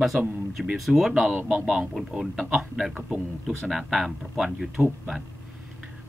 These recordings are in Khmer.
បាទសូមជម្រាបសួរដល់បងបងប្អូនប្អូនទាំងអស់ដែលកំពុងទស្សនាតាមប្រព័ន្ធ YouTube បាទ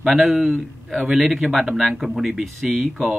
បាទនៅវេលានេះខ្ញុំបាទតំណាងក្រុមហ៊ុន ABC ក៏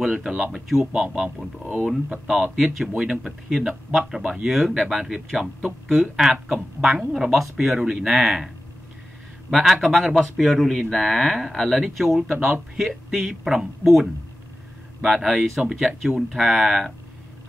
វិលត្រឡប់មកជួបបងបងប្អូនប្អូនបន្តទៀតជាមួយនឹងប្រធានបទរបស់យើងដែលបានរៀបចំទុកគឺអាចកំបាំងរបស់ Spirulina បាទអាចកំបាំងរបស់ Spirulina ឥឡូវនេះចូលទៅដល់ភាគទី9បាទហើយសូមបញ្ជាក់ជូនថា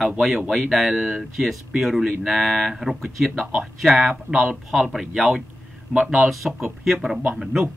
អ្វីអ្វីដែលជា spirulina រុក្ខជាតិដ៏អស្ចារ្យផ្ដល់ផលប្រយោជន៍មកដល់សុខភាពរបស់មនុស្ស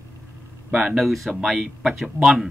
បាទនៅសម័យបច្ចុប្បន្ន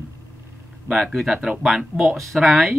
បាទគឺថាត្រូវបានបកស្រាយ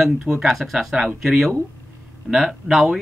និងធ្វើការសិក្សាស្រាវជ្រាវណាដោយ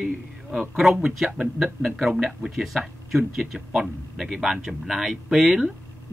ក្រមវិជ្ជបណ្ឌិតនិងក្រមអ្នកវិទ្យាសាស្ត្រជនជាតិជប៉ុន ដែលគេបានចំណាយពេល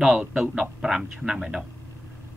ដល់ទៅ15ឆ្នាំឯនោះ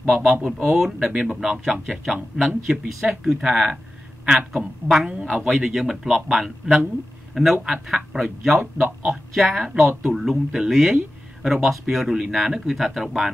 បងបងប្អូនដែលមានបំណងចង់ចេះចង់ដឹងជាពិសេសគឺថា អាចកំបាំងអ្វីដែលយើងមិនធ្លាប់បានដឹងនៅអត្ថប្រយោជន៍ដ៏អស្ចារ្យដ៏ទូលំទូលាយរបស់ spirulina នោះគឺថាត្រូវបាន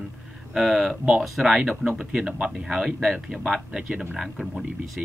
អឺបកស្រាយនៅក្នុងប្រធានបទនេះហើយដែលខ្ញុំបាទដែលជាតំណាងក្រុមហ៊ុន EBC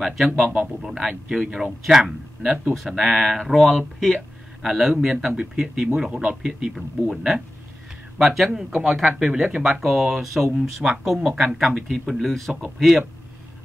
បាទអញ្ចឹងបងបងប្អូនអាចអញ្ជើញរងចាំណាទស្សនារាល់ភាគឥឡូវមានតាំងពីភាគទី1រហូតដល់ភាគទី9ណាបាទអញ្ចឹងកុំឲ្យខាត់ពេលវេលាខ្ញុំបាទក៏សូមស្វាគមន៍មកកាន់កម្មវិធីពន្លឺសុខភាព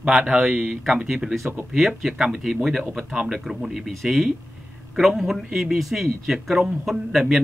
បាទហើយកម្មវិធីពលិសុខភាពជាកម្មវិធីមួយដែលឧបត្ថម្ភដោយក្រុមហ៊ុន EBC ក្រុមហ៊ុន EBC ជាក្រុមហ៊ុនដែលមាន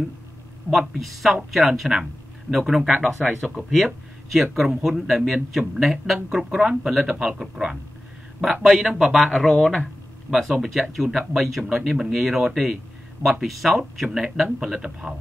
បទពិសោធន៍ច្រើនឆ្នាំនៅក្នុងការដោះស្រាយសុខភាព ជាក្រុមហ៊ុនដែលមានចំណេះដឹងគ្រប់គ្រាន់ផលិតផលគ្រប់គ្រាន់បាទ3ហ្នឹងពិបាករណាបាទសូមបញ្ជាក់ជូនថា3ចំណុចនេះមិនងាយរកទេបទពិសោធន៍ចំណេះដឹងផលិតផល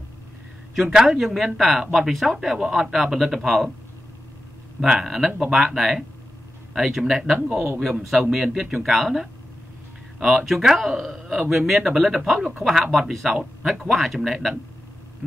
ជួនកាលយើងមានតែបទពិសោធន៍តែអត់ផលិតផលបាទអាហ្នឹងពិបាកដែរ ហើយចំណេះដឹងក៏វាមិនសូវមានទៀតជួនកាលណាអឺជួនកាលវាមានតែផលិតផលវាខ្វះបទពិសោធន៍ហើយខ្វះចំណេះដឹង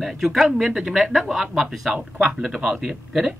ណាជួនកាលមានតែចំណេះដឹងវាអត់បទពិសោធន៍ខ្វះផលិតផលទៀតឃើញទេ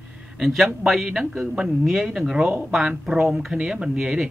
អញ្ចឹង3ហ្នឹងគឺมันងាយនឹងរកបានព្រមគ្នាมันងាយទេឥ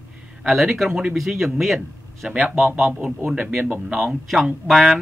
ឡូវនេះក្រុមហ៊ុន ABC យើងមានសម្រាប់បងបងប្អូនប្អូនដែលមានបំណងចង់បាន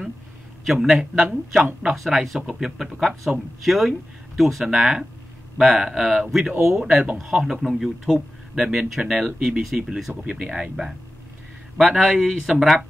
ចំណេះដឹងចង់ដោះស្រាយសុខភាពពិតប្រាកដសូមអញ្ជើញទស្សនាបាទវីដេអូដែលបង្ហោះនៅក្នុង YouTube ដែលមាន channel EBC ពលិសុខភាពនេះឯងបាទបាទហើយសម្រាប់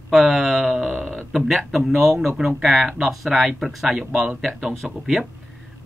តំណាក់តំណងនៅក្នុងការដោះស្រាយប្រឹក្សាយោបល់តាក់ទងសុខភាព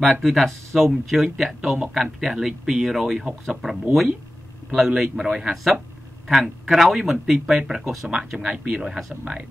បាទគឺថាសូមអញ្ជើញតាក់ទងមកកាន់ផ្ទះលេខ266ផ្លូវលេខ150ខាងក្រោយមន្ទីរពេទ្យប្រកុសសមៈចម្ងាយ250ម៉ែត្រ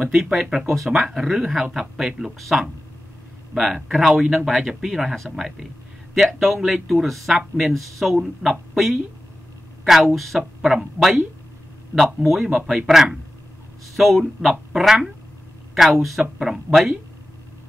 មន្ទីរពេទ្យប្រកុសសមៈឬហៅថាពេទ្យលោកសង្ឃបាទក្រោយនឹងប្រហែលជា250ម៉ែត្រទេតាក់ទងលេខទូរស័ព្ទមាន012 98 11 25 015 98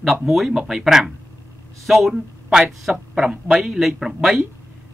11 25លេខ8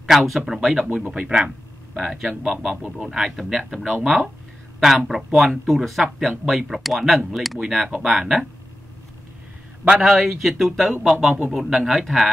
98 1125បាទអញ្ចឹងបងបងប្អូនអាចតំណាក់តំណងមកតាមប្រព័ន្ធទូរស័ព្ទទាំង3ប្រព័ន្ធហ្នឹងលេខមួយណាក៏បានណាបាទហើយជាទូទៅបងបងប្អូនដឹងហើយថា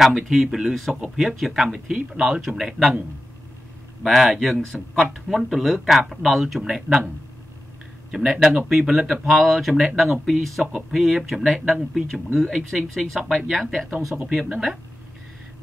កម្មវិធីពលឺសុខភាព ជាកម្មវិធីផ្ដល់ចំណេះដឹង បាទយើងសង្កត់ធ្ងន់ទៅលើការផ្ដល់ចំណេះដឹងចំណេះដឹងអំពីផលិតផលចំណេះដឹងអំពីសុខភាពចំណេះដឹងអំពីជំងឺអីផ្សេងផ្សេងសពបែបយ៉ាងតាក់ទងសុខភាពហ្នឹងណា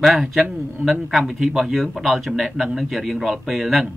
បាទអញ្ចឹងនឹងកម្មវិធីរបស់យើងផ្ដល់ចំណេះដឹងហ្នឹងជារៀងរាល់ពេលហ្នឹង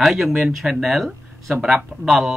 ហើយយើងមាន channel សម្រាប់ផ្ដល់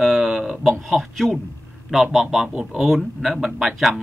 អឺបង្ហោះជូនដល់បងបងប្អូនណាមិនបាច់ចាំ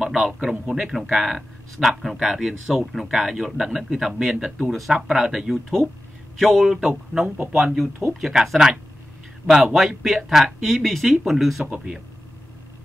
មកដល់ក្រុមហ៊ុនទេក្នុងការស្ដាប់ក្នុងការរៀនសូត្រក្នុងការយល់ដឹងហ្នឹងគឺថាមានតែទូរស័ព្ទប្រើតែ YouTube ចូលទៅក្នុងប្រព័ន្ធ YouTube ជាការស្រេចបាទវាយពាក្យថា EBC ពន្លឺសុខភាព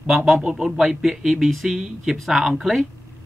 បងបងប្អូនវាយពាក្យ EBC ជាភាសាអង់គ្លេស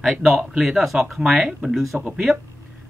ហើយដកឃ្លាទៅអក្សរខ្មែរពន្លឺសុខភាព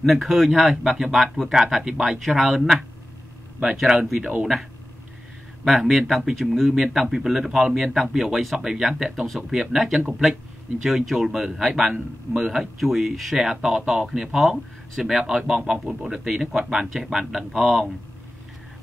នឹងឃើញហើយបាទខ្ញុំបាទធ្វើការអធិប្បាយច្រើនណាស់បាទច្រើនវីដេអូណាស់បាទមានតាំងពីជំងឺមានតាំងពីផលិតផលមានតាំងពីអវ័យសពអីយ៉ាងតកតងសុខភាពណាអញ្ចឹងកុំភ្លេច អញ្ជើញចូលមើលហើយបានមើលហើយជួយ share តតគ្នាផងសម្រាប់ឲ្យបងបងប្អូនប្អូនដទៃហ្នឹងគាត់បានចេះបានដឹងផង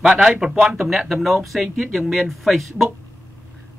បាទហើយប្រព័ន្ធទំនាក់ទំនងផ្សេងទៀតយើងមាន Facebook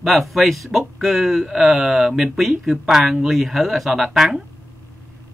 បាទ Facebook គឺអឺមាន2គឺប៉ាងលីហើអសរឡាតាំង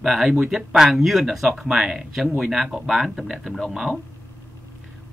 បាទហើយមួយទៀតប៉ាងញឿនអសរខ្មែរអញ្ចឹងមួយណាក៏បានទំនាក់ទំនងមក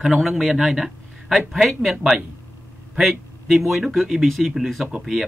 ក្នុងនឹងមានហើយណាហើយ page មាន3 page ទី1នោះគឺ EBC ពលិសុខភាព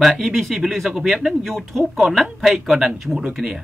បាទ EBC ពលិសុខភាពហ្នឹង YouTube ក៏ហ្នឹង page ក៏ហ្នឹងឈ្មោះដូចគ្នា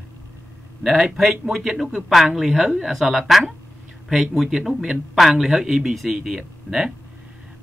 ណាហើយ page មួយទៀតនោះគឺប៉ាងលីហើអសរឡាតាំង page មួយទៀតនោះមានប៉ាងលីហើ ABC ទៀតណា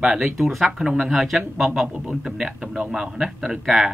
បាទលេខទូរស័ព្ទក្នុងនឹងហើយអញ្ចឹងបងបងប្អូនទំនាក់ទំនងមកណាត្រូវការ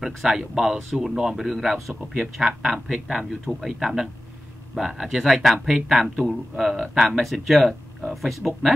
ប្រឹក្សាយោបល់សួរនាំពីរឿងរ៉ាវសុខភាពឆាតតាម page តាម YouTube អីតាមហ្នឹងបាទអធិស្ឋានតាម page តាមទូតាម Messenger Facebook ណា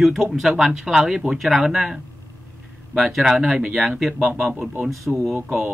YouTube មិនសូវបានឆ្លើយទេព្រោះច្រើនណា បាទច្រើនហើយម្យ៉ាងទៀតបងបងប្អូនប្អូនសួរក៏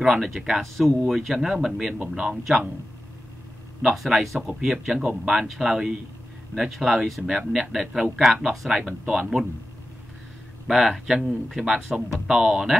គ្រាន់តែជាការសួរអញ្ចឹងมันមានបំណងចង់ដោះស្រាយសុខភាពអញ្ចឹងក៏មិនបានឆ្លើយនៅឆ្លើយសម្រាប់អ្នកដែលត្រូវការដោះស្រាយបន្ទាន់មុនបាទអញ្ចឹងខ្ញុំបាទសូមបន្តណា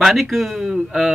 បាទនេះគឺអឺ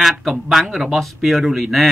អាតកំបាំងរបស់ spirulina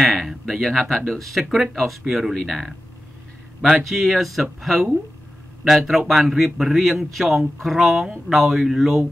ដែលយើងហៅថា the secret of spirulina បាទជាសភៅ ដែលត្រូវបានរៀបរៀងចងក្រងដោយលោក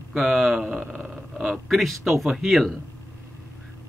Christopher Hill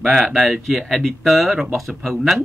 បាទដែលជា editor របស់សភៅហ្នឹង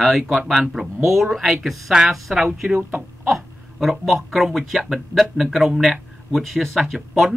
ហើយគាត់បានប្រមូលឯកសារស្រាវជ្រាវទាំងអស់របស់ក្រមវិជ្ជបណ្ឌិតនិងក្រមអ្នកវិទ្យាសាស្ត្រជប៉ុន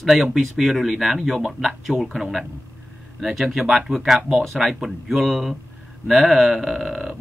ស្ដីអំពី spirulina យកមកដាក់ចូលក្នុងហ្នឹងអញ្ចឹងខ្ញុំបាទធ្វើការបកស្រាយពន្យល់ ណា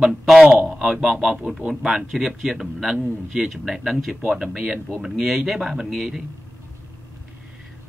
បន្តឲ្យបងបងប្អូនប្អូនបានជ្រាបជាដំណឹងជាចំណេះដឹងជាព័ត៌មានព្រោះมันងាយទេបាទมันងាយទេ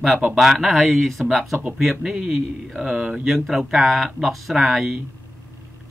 បាទពិបាកណាស់ហើយសម្រាប់សុខភាពនេះយើងត្រូវការដោះស្រាយ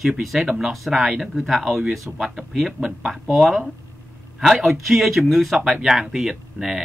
ជាពិសេសដំណោះស្រាយហ្នឹងគឺថាឲ្យវាសុវត្ថិភាពមិនប៉ះពាល់ហើយឲ្យជាជំងឺសពបែបយ៉ាងទៀតណែ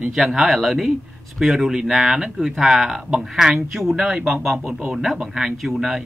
អញ្ចឹងហើយឥឡូវនេះ spirulina ហ្នឹងគឺថាបង្ហាញជូនហើយបងបងប្អូនប្អូនណាបង្ហាញជូនហើយ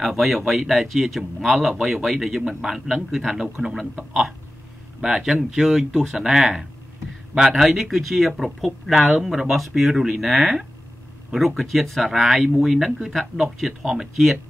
អ្វីអ្វីដែលជាចម្ងល់អ្វីអ្វីដែលយើងមិនបានដឹងគឺថានៅក្នុងនឹងទាំងអស់បាទអញ្ចឹងអញ្ជើញទស្សនាបាទហើយនេះគឺជាប្រភពដើមរបស់ spirulina រុក្ខជាតិសារាយមួយហ្នឹងគឺថាដុះជាធម្មជាតិ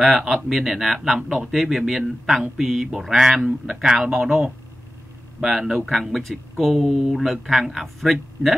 បាទអត់មានអ្នកណាដាំដុះទេវាមានតាំងពីបុរាណកាលមកនោះបាទនៅខាងមិចស៊ីកូនៅខាងអាហ្វ្រិកណា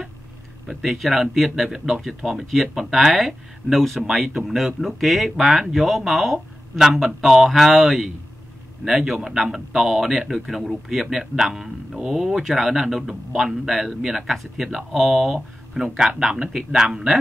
ប្រទេសច្រើនទៀតដែលវាដុះជាធម្មជាតិប៉ុន្តែនៅសម័យទំនើបនោះគេបានយកមកដាំបន្តហើយណាយកមកដាំបន្តនេះដូចក្នុងរូបភាពនេះដាំអូច្រើនណាស់នៅតំបន់ដែលមានអាកាសធាតុល្អក្នុងការដាំហ្នឹងគេដាំណា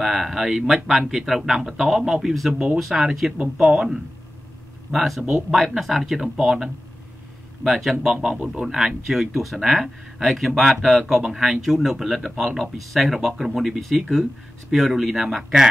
បាទហើយមិនបានគេត្រូវដាំបន្តមកពីសម្បូរសារជាតិបំពន់បាទសម្បូរបែបណាសារជាតិបំពន់ហ្នឹង បាទអញ្ចឹងបងបងប្អូនអាចអញ្ជើញទស្សនាហើយខ្ញុំបាទក៏បង្ហាញជូននៅផលិតផលដ៏ពិសេសរបស់ក្រុមហ៊ុន DBC គឺ Spirulina maca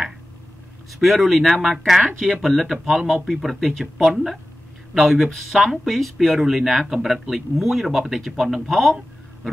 Spirulina maca ជាផលិតផលមកពីប្រទេសជប៉ុនណាដោយវាផ្សំពី Spirulina កម្រិតលេខ1របស់ប្រទេសជប៉ុននឹងផង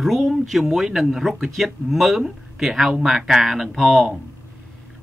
រួមជាមួយនឹងរុក្ខជាតិមើមគេហៅ maca នឹងផង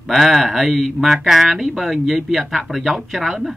បាទហើយម៉ាកានេះបើនិយាយពីអត្ថប្រយោជន៍ច្រើនណា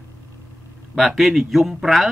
បាទគេនិយមប្រើ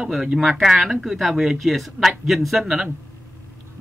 ម៉ាកាហ្នឹងគឺថាវាជាស្ដាច់យិនសិនអាហ្នឹង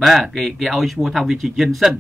បាទគេគេឲ្យឈ្មោះថាវាជាយិនសិន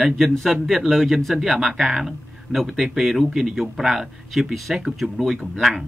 ណាយិនសិនទៀតលើយិនសិនទៀតអាម៉ាកាហ្នឹងនៅប្រទេសពេរូគេនិយមប្រើ ជាពិសេសគឺជំនួយកម្លាំង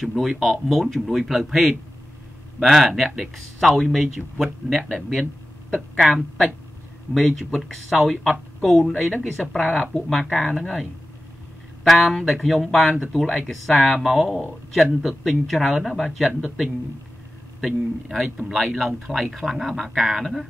ជំនួយអរម៉ូនជំនួយផ្លូវភេទបាទអ្នកដែលខ្សោយមេជីវិតអ្នកដែលមាន ទឹកកាមតិចមេជីវិតខ្សោយអត់កូនអីហ្នឹងគេ sẽ ប្រើអាពួកម៉ាកាហ្នឹងហើយ តាមដែលខ្ញុំបានទទួលឯកសារមកចិនទៅទិញច្រើនណាបាទចិនទៅទិញទិញហើយតម្លៃឡើងថ្លៃខ្លាំងណាម៉ាកាហ្នឹងណា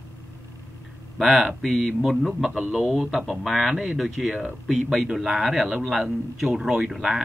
បាទពីមុននោះ1គីឡូតែប្រមាណទេដូចជា2 3ដុល្លារទេឥឡូវឡើងចូល100ដុល្លារ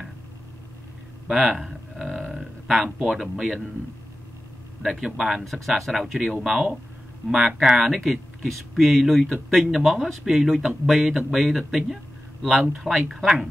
បាទតាមព័ត៌មានដែលខ្ញុំបានសិក្សាស្រាវជ្រាវមកម៉ាកានេះគេគេស្ពាយលុយទៅទិញហ្មងស្ពាយលុយទាំងបេទាំងបេទៅទិញឡើងថ្លៃខ្លាំង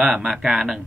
បាទម៉ាកាហ្នឹង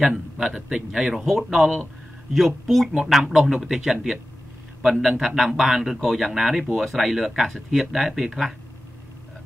ចិនបាទទៅទិញហើយរហូតដល់យកពូជមកដាំដុះនៅប្រទេសចិនទៀតប៉ុន្តែថាដាំបានឬក៏យ៉ាងណានេះព្រោះអាស្រ័យលើអាកាសធាតុដែរពេលខ្លះ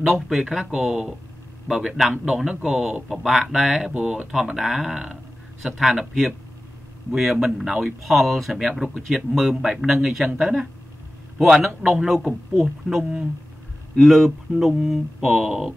ដុះពេលខ្លះក៏បើវាដាំដុះហ្នឹងក៏ពិបាកដែរព្រោះធម្មតាស្ថានភាពវាមិនអំណោយផលសម្រាប់រុក្ខជាតិមើមបែបហ្នឹងអីចឹងទៅណាព្រោះអាហ្នឹងដុះនៅកម្ពស់ភ្នំលើភ្នំ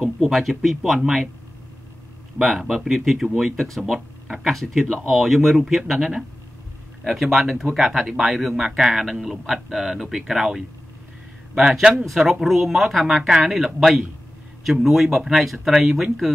កម្ពស់ប្រហែលជា2000ម៉ែត្រ បាទបើប្រៀបធៀបជាមួយទឹកសមុទ្រអាកាសធាតុល្អយើងមើលរូបភាពដឹងហើយណាខ្ញុំបាននឹងធ្វើការអធិប្បាយរឿងម៉ាកានិងលំអិតនៅពេលក្រោយបាទអញ្ចឹងសរុបរួមមកថាម៉ាកានេះល្បីជំនួយបើផ្នែកស្ត្រីវិញគឺ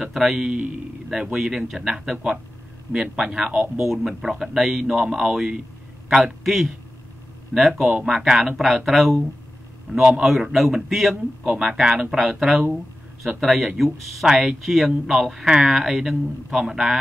ស្ត្រីដែលវ័យរៀងចំណាស់ទៅគាត់មានបញ្ហាអរម៉ូនមិនប្រក្រតីនាំឲ្យកើតគីសណាក៏ម៉ាកានឹងប្រើត្រូវនាំឲ្យរដូវមិនទៀងក៏ម៉ាកានឹងប្រើត្រូវ ស្ត្រីអាយុ40ជាងដល់50អីហ្នឹងធម្មតា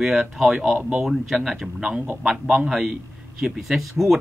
វាថយអរម៉ូនអញ្ចឹងចំណង់ក៏បាត់បង់ហើយជាពិសេសស្ងួត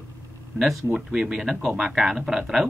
ណាស្ងួតទ្វាមាសហ្នឹងក៏មកការហ្នឹងប្រើត្រូវ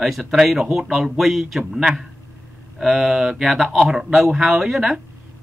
ហើយស្ត្រីរហូតដល់វ័យចំណាស់អឺគេហៅថាអស់រដូវហើយណា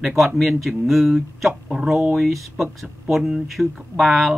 ដែលគាត់មានជំងឺចុករយស្ពឹកសពុនឈឺក្បាល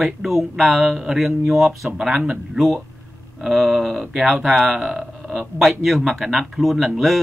បេះដូងដើររៀងញាប់សម្រានមិនលក់អឺគេហៅថា បែកញើសមកកណាត់ខ្លួនឡើងលើ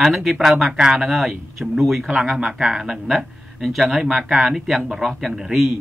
អាហ្នឹងគេប្រើម៉ាកាហ្នឹងហើយជំនួយខ្លាំងណាស់ម៉ាកាហ្នឹងណាអញ្ចឹងហើយម៉ាកានេះទាំងបរោះទាំងនារីឥ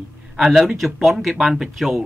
ឡូវនេះជប៉ុនគេបានបញ្ចូល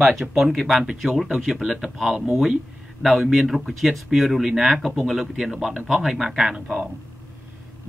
បាទជប៉ុនគេបានបញ្ចូលទៅជាផលិតផលមួយដោយមានរុក្ខជាតិ spirulina កំពុងលើកវិធានបទនឹងផងហើយម៉ាកានឹងផង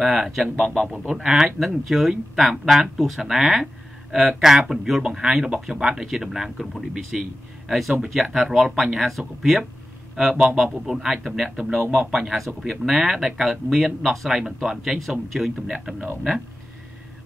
បាទអញ្ចឹងបងបងប្អូនអាចនឹងអញ្ជើញតាមដានទស្សនាការពន្យល់បង្ហាញរបស់ខ្ញុំបាទដែលជាតំណាងក្រុមហ៊ុន ABC ហើយសូមបញ្ជាក់ថារាល់បញ្ហាសុខភាព បងបងប្អូនអាចតំណាក់តំណងមកបញ្ហាសុខភាពណាដែលកើតមានដោះស្រាយមិនទាន់ចេញសូមអញ្ជើញតំណាក់តំណងណា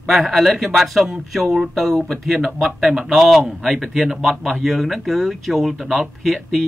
បាទឥឡូវខ្ញុំបាទសូមចូលទៅប្រធានបទតែម្ដងហើយប្រធានបទរបស់យើងហ្នឹងគឺចូលទៅដល់ភាគទី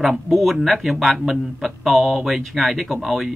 9ណាខ្ញុំបាទមិនបន្តវែងឆ្ងាយទេកុំឲ្យ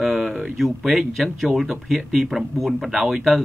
អឺយូរពេកអញ្ចឹងចូលទៅភាគទី9បដ ாய் ទៅ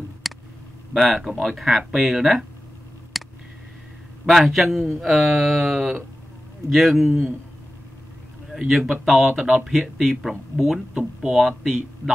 បាទកុំឲ្យខាតពេលណាបាទអញ្ចឹងអឺយើង យើងបន្តទៅដល់ភាគទី9ទំព័រទី17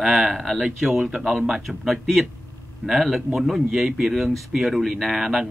បាទឥឡូវចូលទៅដល់មួយចំណុចទៀតណាលើកមុននោះនិយាយពីរឿង spirulina ហ្នឹង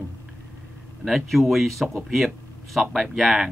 ណាជួយសុខភាពសពបែបយ៉ាង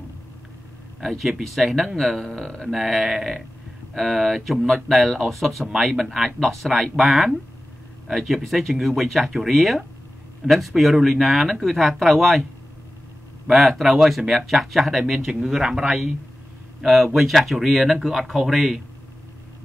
ហើយជាពិសេសហ្នឹងណែចំណុចដែលឱសថសម័យមិនអាចដោះស្រាយបានជាពិសេសជំងឺវ័យចាស់ជរានិង spirulina ហ្នឹងគឺថាត្រូវហើយ បាទត្រូវហើយសម្រាប់ចាស់ចាស់ដែលមានជំងឺរ៉ាំរ៉ៃវ័យចាស់ជរាហ្នឹងគឺអត់ខុសទេ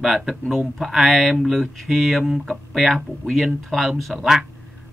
បាទទឹកនោមផ្អែមលើសឈាមកាពះពវៀនថ្លើមស្រឡាក់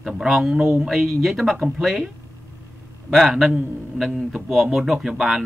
តម្រង់នោមអីនិយាយទៅមកកំ pl េបាទនឹងនឹងទំព័រមុននោះខ្ញុំបាន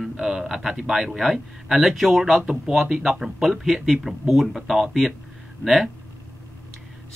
អត្ថាធិប្បាយរួចហើយឥឡូវចូលដល់ទំព័រទី17ភាគទី9បន្តទៀតណា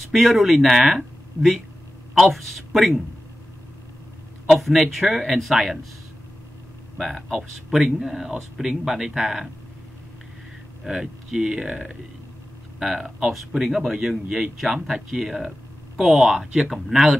Spirulina the offspring of nature and science បាទ offspring offspring បានន័យថាជា offspring បើយើងនិយាយចំថាជាកជាកំណើត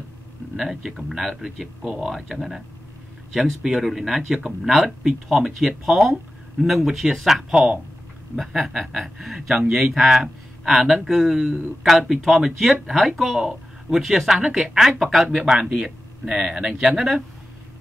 ណាជាកំណើតឬជាកអញ្ចឹងណាអញ្ចឹង spirulina ជាកំណើតពីធម្មជាតិផង និងវិទ្យាសាស្ត្រផងចង់និយាយថាអាហ្នឹងគឺកើតពីធម្មជាតិហើយក៏វិទ្យាសាស្ត្រហ្នឹងគេអាចបង្កើតវាបានទៀតណែអាហ្នឹងអញ្ចឹងណា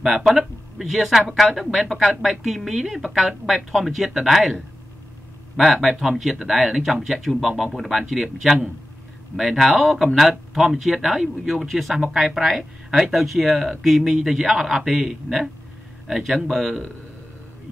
បាទប៉ុន្តែ វិទ្យាសាស្ត្របង្កើតហ្នឹងមិនមែនបង្កើតបែបគីមីទេបង្កើតបែបធម្មជាតិដដែលបាទបែបធម្មជាតិដដែលហ្នឹងចង់បញ្ជាក់ជូនបងបងប្អូនបានជ្រាបអញ្ចឹងមិនមែនថាអូកំណើតធម្មជាតិហើយយកវិទ្យាសាស្ត្រមកកែប្រែហើយទៅជាគីមីទៅជាអត់អត់ទេណាអញ្ចឹងបើ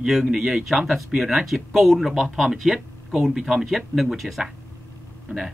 យើងនិយាយចំថា spirulina ជាកូនរបស់ធម្មជាតិកូនពីធម្មជាតិនិងវិទ្យាសាស្ត្រណា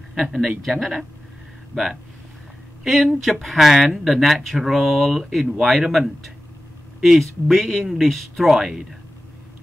នៃអញ្ចឹងណាបាទ In Japan the natural environment is being destroyed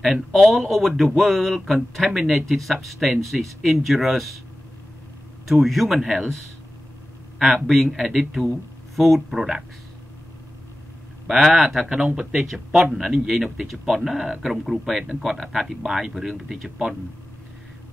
and all over the world contaminated substances injurious to human health are being added to food products បាទថាក្នុងប្រទេសជប៉ុនអានេះនិយាយនៅប្រទេសជប៉ុនណាក្រុមគ្រូពេទ្យហ្នឹងគាត់អត្ថាធិប្បាយពីរឿងប្រទេសជប៉ុន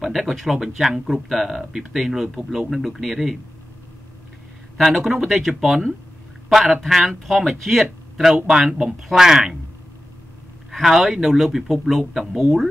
ប៉ុន្តែក៏ឆ្លោះបញ្ចាំងគ្រប់តែពីប្រទេសលើពិភពលោកនឹងដូចគ្នាទេថានៅក្នុងប្រទេសជប៉ុនបរិស្ថានធម្មជាតិ ត្រូវបានបំផ្លាញហើយនៅលើពិភពលោកទាំងមូល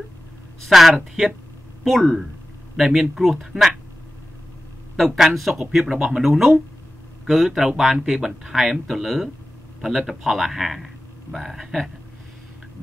សារធាតុពុលដែលមានគ្រោះថ្នាក់ទៅកាន់សុខភាពរបស់មនុស្សនោះគឺត្រូវបានគេបន្ថែមទៅលើផលិតផលអាហារបាទ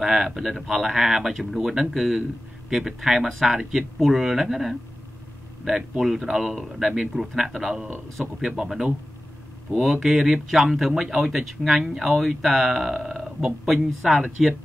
បាទផលិតផលអាហារមួយចំនួនហ្នឹងគឺគេបន្ថែមអាសារជាតិពុលហ្នឹងណាដែលពុលទៅដល់ដែលមានគ្រោះថ្នាក់ទៅដល់សុខភាពរបស់មនុស្ស ព្រោះគេរៀបចំធ្វើម៉េចឲ្យតែឆ្ងាញ់ឲ្យតែបំពេញសារជាតិ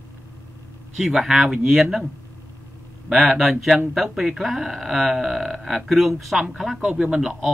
ជីវហាវិញ្ញាណហ្នឹងបាទដល់អញ្ចឹងទៅពេលខ្លះអាគ្រឿងផ្សំខ្លះក៏វាមិនល្អ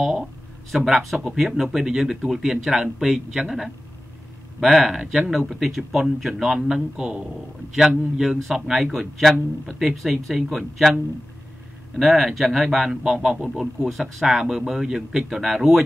សម្រាប់សុខភាពនៅពេលដែលយើងទទួលទានច្រើនពេកអញ្ចឹងណាបាទអញ្ចឹងនៅប្រទេសជប៉ុនជំនាន់ហ្នឹងក៏អញ្ចឹងយើងសពថ្ងៃក៏អញ្ចឹងប្រទេសផ្សេងផ្សេងក៏អញ្ចឹងណាអញ្ចឹងហើយបានបងបងប្អូនប្អូនគួរសិក្សាមើលមើលយើងកិច្ចទៅណារួច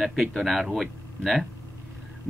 ណាកិច្ចទៅណារួចណា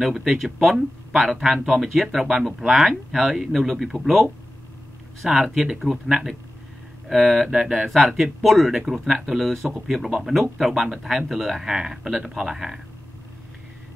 នៅប្រទេសជប៉ុនបរិស្ថានធម្មជាតិត្រូវបានបំផ្លាញហើយនៅលើពិភពលោកសារធាតុដែលគ្រោះថ្នាក់ដែលដែលសារធាតុពុលដែលគ្រោះថ្នាក់ទៅលើសុខភាពរបស់មនុស្សត្រូវបានបន្ថែមទៅលើអាហារផលិតផលអាហារ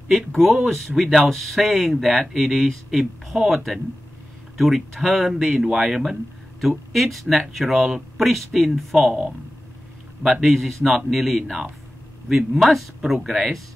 It goes without saying that it is important to return the environment to its natural pristine form. But this is not nearly enough. We must progress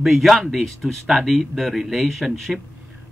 beyond this to study the relationship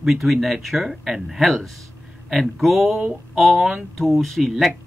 between nature and health and go on to select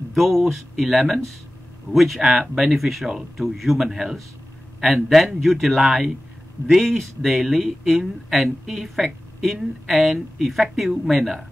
those elements which are beneficial to human health and then utilize these daily in an effect in an effective manner.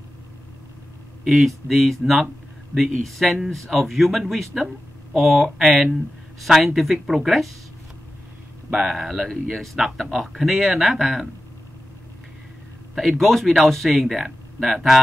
Is this not the essence of human wisdom or an scientific progress បាទឥឡូវយើងស្ដាប់ទាំងអស់គ្នាណាថា it goes without saying that ថា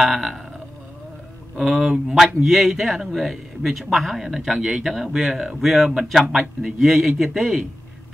អឺមិនបាច់និយាយទេអាហ្នឹងវាវាច្បាស់ហើយអាចង់និយាយអញ្ចឹងវាវាមិនចាំបាច់និយាយអីទៀតទេ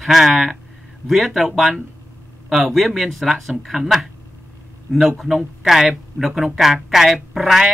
ថាវាត្រូវបានវាមានសារៈសំខាន់ណាស់នៅក្នុងកែនៅក្នុងការកែប្រែ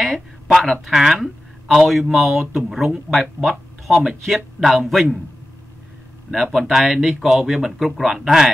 បរិស្ថានឲ្យមកទម្រង់បែបបត់ធម្មជាតិដើមវិញ ណាប៉ុន្តែនេះក៏វាមិនគ្រប់គ្រាន់ដែរ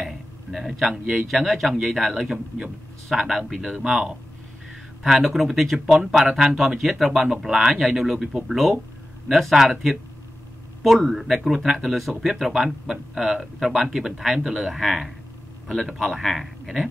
ណាចង់និយាយអញ្ចឹងចង់និយាយថាឥឡូវខ្ញុំខ្ញុំសារដើមពីលើមកថានៅក្នុងប្រទេសជប៉ុនបរិស្ថានធម្មជាតិត្រូវបានបំផ្លាញហើយនៅលើពិភពលោកនៅសារធាតុពុលដែលគ្រោះថ្នាក់ទៅលើសុខភាពត្រូវបានត្រូវបានគេបន្ថែមទៅលើអាហារផលិតផលអាហារឃើញទេ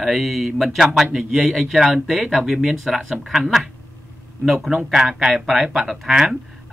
ហើយមិនចាំបាច់និយាយអីច្រើនទេតែវាមានសារៈសំខាន់ណាស់នៅក្នុងការកែប្រែបរិស្ថាន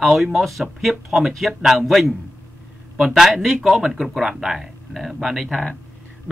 ឲ្យមកសភាពធម្មជាតិដើមវិញ ប៉ុន្តែនេះក៏មិនគ្រប់គ្រាន់ដែរណាបានន័យថា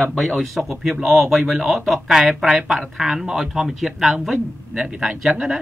ដើម្បីឲ្យសុខភាពល្អអ្វីៗល្អតោះកែប្រែបរិស្ថានមកឲ្យធម្មជាតិដើមវិញណាគេថាអញ្ចឹងណា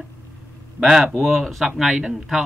បាទព្រោះសប្ងៃហ្នឹងថា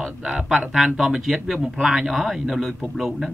បរិស្ថានធម្មជាតិវាបំផ្លាញអស់ហើយនៅលើពិភពលោកហ្នឹង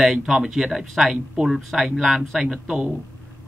លែងធម្មជាតិហើយផ្សែងពុលផ្សែងឡានផ្សែងម៉ូតូ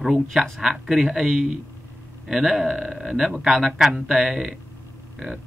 រោងចក្រសហគ្រាសអីណាណាបើកាលណាកាន់តែ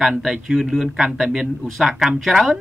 កាន់តែជឿនលឿនកាន់តែមានឧស្សាហកម្មច្រើន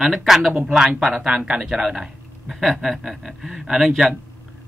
អានឹងកាន់តែបំផ្លាញបរិស្ថានកាន់តែច្រើនដែរអានឹងចឹង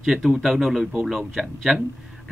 ជាទូទៅនៅលើពិភពលោកចឹងអញ្ចឹង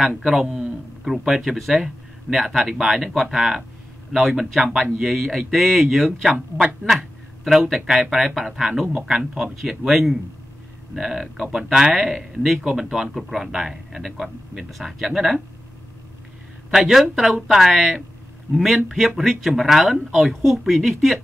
ខាងក្រមគ្រូពេទ្យជាពិសេសអ្នកអធិប្បាយហ្នឹងគាត់ថាដោយមិនចាំបាច់និយាយអីទេយើងចាំបាច់ណាស់ត្រូវតែកែប្រែបរិស្ថាននោះមកកាន់ធម្មជាតិវិញណាក៏ប៉ុន្តែនេះក៏មិនទាន់គ្រប់គ្រាន់ដែរអានឹងគាត់មានប្រសាសន៍អញ្ចឹងណាតែយើងត្រូវតែមានភាពរីកចម្រើនឲ្យហួសពីនេះទៀត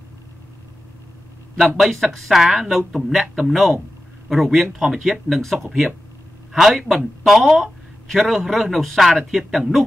ដើម្បីសិក្សានៅទំនាក់ទំនងរវាងធម្មជាតិនិងសុខភាព ហើយបន្តជ្រើសរើសនៅសារធាតុទាំងនោះ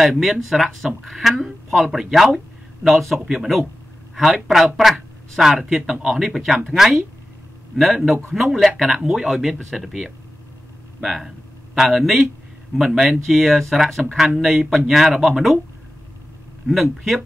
ដែលមានសារៈសំខាន់ផលប្រយោជន៍ដល់សុខភាពមនុស្សហើយប្រើប្រាស់សារធាតុទាំងអស់នេះប្រចាំថ្ងៃនៅនៅក្នុងលក្ខណៈមួយឲ្យមានប្រសិទ្ធភាពបាទតើនេះមិនមែនជាសារៈសំខាន់នៃបញ្ញារបស់មនុស្សនិងភាព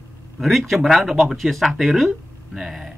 រីកចម្រើនរបស់វិទ្យាសាស្ត្រទេឬណែអា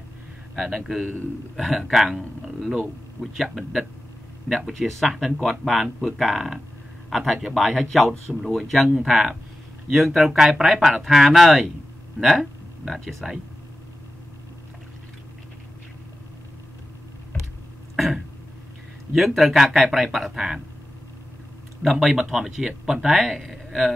ហ្នឹងគឺកាំងលោកវិជ្ជបណ្ឌិត អ្នកវិទ្យាសាស្ត្រហ្នឹងគាត់បានធ្វើការអធិប្បាយឲ្យចោតសំណួរអញ្ចឹងថា យើងត្រូវកែប្រែបរិស្ថានហើយណាបាទអធិស្ឋានយើងត្រូវការកែប្រែបរិស្ថានដើម្បីមកធម្មជាតិប៉ុន្តែ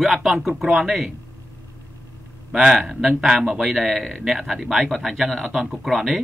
វាអត់តន់គ្រប់គ្រាន់ទេ បាទនឹងតាមអ្វីដែលអ្នកអធិប្បាយគាត់ថាអញ្ចឹងអត់តន់គ្រប់គ្រាន់ទេ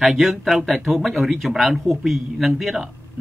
ថាយើងត្រូវតែធ្វើម៉េចឲ្យរីកចម្រើនហួសពីនឹងទៀត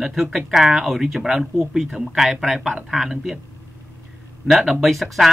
ណាធ្វើកិច្ចការឲ្យរីកចម្រើនហួសពីត្រឹមកែប្រែបរិស្ថាននឹងទៀតណាដើម្បីសិក្សា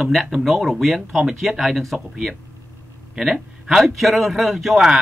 តំណាក់តំណងរវាងធម្មជាតិហើយនិងសុខភាពឃើញទេហើយជ្រើសរើសយកអា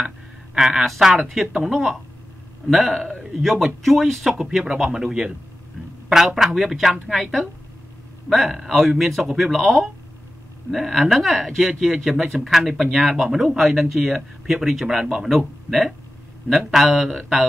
អាអាសារធាតុទាំងនោះណាយកមកជួយសុខភាពរបស់មនុស្សយើងប្រើប្រាស់វាប្រចាំថ្ងៃទៅបាទឲ្យមានសុខភាពល្អ ណាអាហ្នឹងជាជាចំណុចសំខាន់នៃបញ្ញារបស់មនុស្សហើយនឹងជាភាពរីកចម្រើនរបស់មនុស្សណាហ្នឹងតើតើ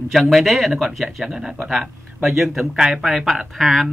អញ្ចឹងមែនទេអាហ្នឹងគាត់បញ្ជាក់អញ្ចឹងណាគាត់ថាបើយើងត្រឹមកែប្រែបរិស្ថាន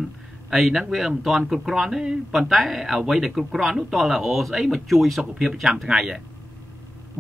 អីហ្នឹងវាមិនទាន់គ្រប់គ្រាន់ទេប៉ុន្តែអ្វីដែលគ្រប់គ្រាន់នោះតើរោស្អីមកជួយសុខភាពប្រចាំថ្ងៃដែរ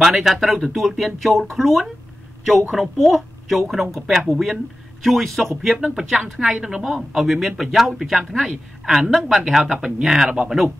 បានន័យថាត្រូវទទួលទានចូលខ្លួន ចូលក្នុងពោះចូលក្នុងកាពះពោះវៀនជួយសុខភាពនឹងប្រចាំថ្ងៃនឹងហ្មងឲ្យវាមានប្រយោជន៍ប្រចាំថ្ងៃអានឹងបានគេហៅថាបញ្ញារបស់មនុស្ស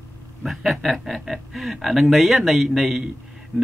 អានឹងនៃនៃនៃ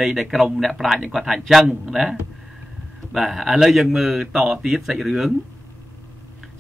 នៃដែលក្រុមអ្នកប្រាជ្ញគាត់ថាអញ្ចឹងណាបាទឥឡូវយើងមើលតទៀតសាច់រឿង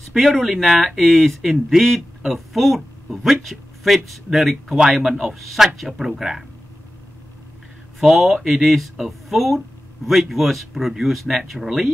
Spirulina is indeed a food which fits the requirement of such a program for it is a food which was produced naturally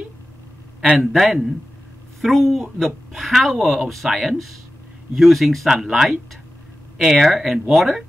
and then through the power of science using sunlight air and water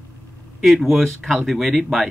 it was cultivated by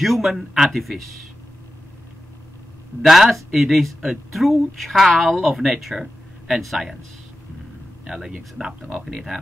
human artifice thus it is a true child of nature and science ឥឡូវយើងស្ដាប់ទាំងអស់គ្នាថា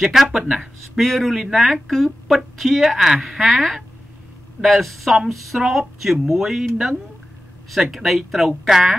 ជាការពិតណាស់ spirulina គឺពិតជាអាហារដែលសមស្របជាមួយនឹងសេចក្តីត្រូវការ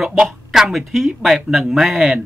របស់កម្មវិធីបែបហ្នឹងមែន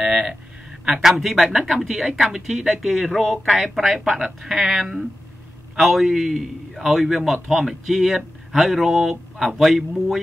ណែ អាកម្មវិធីបែបហ្នឹងកម្មវិធីអីកម្មវិធីដែលគេរកកែប្រែបរិស្ថានឲ្យឲ្យវាមកធម្មជាតិហើយរកអវ័យមួយ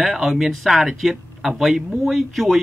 ណាឲ្យមានសារជាតិអវ័យមួយជួយ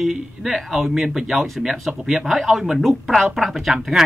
នេះឲ្យមានប្រយោជន៍សម្រាប់សុខភាពហើយឲ្យមនុស្សប្រើប្រាស់ប្រចាំថ្ងៃ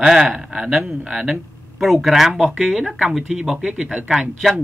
បាទអាហ្នឹងអាហ្នឹង program របស់គេណាកម្មវិធីរបស់គេគេត្រូវការអញ្ចឹង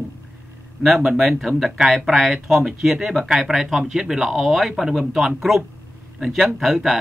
ណាមិនមែនត្រឹមតែកែប្រែធម្មជាតិទេបើកែប្រែធម្មជាតិវាល្អហើយប៉ុន្តែវាមិនទាន់គ្រប់ អញ្ចឹងត្រូវតែ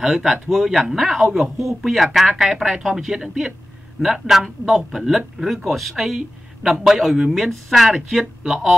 ត្រូវតែធ្វើយ៉ាងណាឲ្យវាហួសពីអាការកែប្រែធម្មជាតិហ្នឹងទៀតណាដាំដុះផលិតឬក៏ស្អីដើម្បីឲ្យវាមានសារជាតិល្អ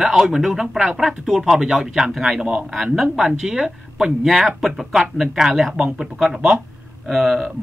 ណាឲ្យមនុស្សហ្នឹងប្រើប្រាស់ទទួលផលប្រយោជន៍ប្រចាំថ្ងៃហ្មងអានឹងបានជា បញ្ញាពិតប្រកបនឹងការលះបង់ពិតប្រកបរបស់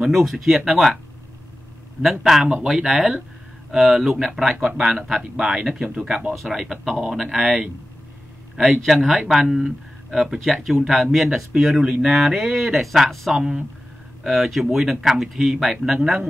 មនុស្សជាតិហ្នឹងហ្នឹងតាមអ្វីដែលលោកអ្នកប្រាជ្ញគាត់បានអធិប្បាយណាខ្ញុំធ្វើការបកស្រាយបន្តនឹងឯងហើយអញ្ចឹងហើយបាន បញ្ជាក់ជូនថាមានតែ spirulina ទេដែលស័កសមជាមួយនឹងកម្មវិធីបែបហ្នឹងហ្នឹង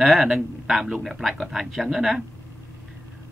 ណាហ្នឹងតាមលោកអ្នកប្រាជ្ញគាត់ថាអញ្ចឹងណា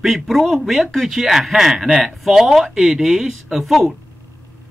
ពីព្រោះវាគឺជាអាហារណា for it is a food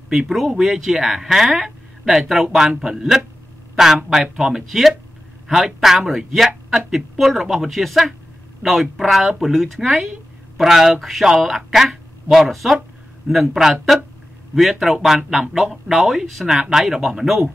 ពីព្រោះវាជាអាហារដែលត្រូវបានផលិតតាមបែបធម្មជាតិហើយតាមរយៈឥទ្ធិពលរបស់វិទ្យាសាស្ត្រដោយប្រើពន្លឺថ្ងៃ ប្រើខ្យល់អាកាសបរិសុទ្ធនិងប្រើទឹក វាត្រូវបានដាំដុះដោយស្នាដៃរបស់មនុស្ស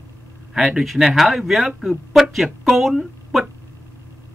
ហើយដូច្នេះហើយវាគឺពិតជាកូនពិត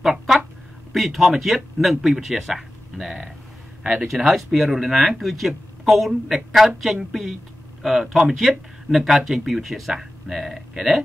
ប្រកបពីធម្មជាតិនិងពីវិទ្យាសាស្ត្រណែហើយដូច្នេះហើយ spirulina គឺជាកូនដែលកើតចេញពីធម្មជាតិនិងកើតចេញពីវិទ្យាសាស្ត្រណែគេទេ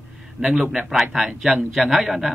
នឹងលោកអ្នកប្រាជ្ញថាអញ្ចឹងអញ្ចឹងហើយគាត់ថា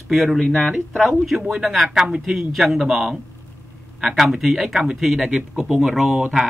spirulina នេះត្រូវជាមួយនឹងអាកម្មវិធីអញ្ចឹងតែហ្មងអាកម្មវិធីអីកម្មវិធីដែលគេកំពុងរោថា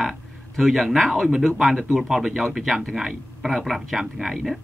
ធ្វើយ៉ាងណាឲ្យមនុស្សបានទទួលផលប្រយោជន៍ប្រចាំថ្ងៃប្រើប្រាស់ប្រចាំថ្ងៃណា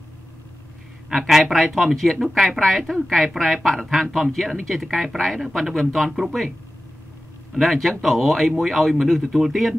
អាកែប្រែធម្មជាតិនោះកែប្រែទៅកែប្រែបរិស្ថានធម្មជាតិអានេះចេះតែកែប្រែទៅប៉ុន្តែវាមិនតាន់គ្រប់ទេតែអញ្ចឹងតើអីមួយឲ្យមនុស្សទទួលទាន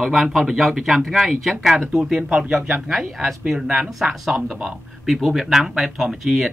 ឲ្យបានផលប្រយោជន៍ប្រចាំថ្ងៃអញ្ចឹងការទទួលទានផលប្រយោជន៍ប្រចាំថ្ងៃអា spirulina នឹងស័កសមត្បងពីព្រោះវាដាំបែបធម្មជាតិ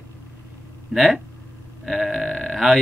ណាអឺ ហើយ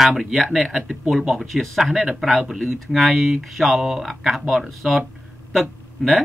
តាមរយៈនេះអតិពលរបស់វិទ្យាសាស្ត្រនេះដែលប្រើពលឺថ្ងៃខ្យល់អាកាសបរិសុទ្ធទឹកណា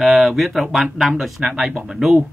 អឺវាត្រូវបានដាំដោយស្នាដៃរបស់មនុស្ស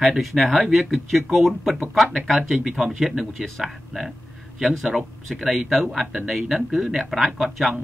ហើយដូច្នេះហើយវាគឺជាកូនពិតប្រកបដែលកើតចេញពីធម្មជាតិនិងវិទ្យាសាស្ត្រណាអញ្ចឹងសរុបសេចក្តីទៅអត្តន័យហ្នឹងគឺអ្នកប្រាជ្ញគាត់ចង់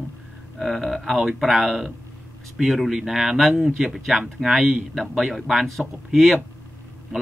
ឲ្យប្រើ spirulina ហ្នឹងជាប្រចាំថ្ងៃដើម្បីឲ្យបានសុខភាព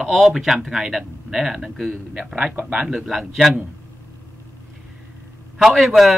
ល្អប្រចាំថ្ងៃហ្នឹងណាហ្នឹងគឺអ្នកប្រាជ្ញគាត់បានលើកឡើងអញ្ចឹង However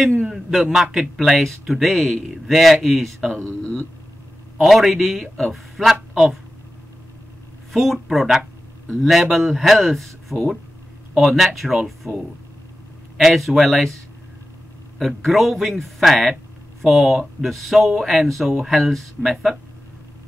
in the marketplace today there is a already a flood of food product label health food or natural food as well as a growing fad for the so and so health method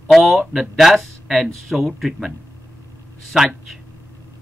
or the dust and so treatment such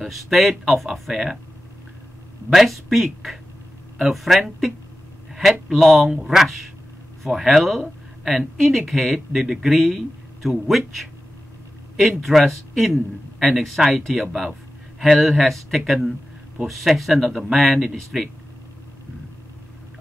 a state of affair best speak a frantic headlong rush for hell and indicate the degree to which interest in and anxiety about hell has taken possession of the man in the street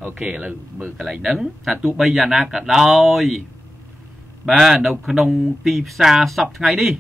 អូខេឥឡូវមើលកន្លែងហ្នឹងថាទោះបីយ៉ាងណាក៏ដោយបាទនៅក្នុងទីផ្សារសពថ្ងៃនេះ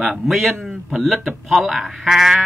បាទមានផលិតផលអាហារ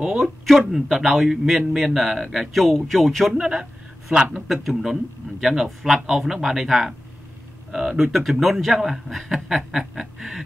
អូជន់ទៅដោយមានមានជោជោជន់ណា flat ហ្នឹងទឹកចំនួនអញ្ចឹង flat off ហ្នឹងបានន័យថាដូចទឹកចំនួនអញ្ចឹងបាទ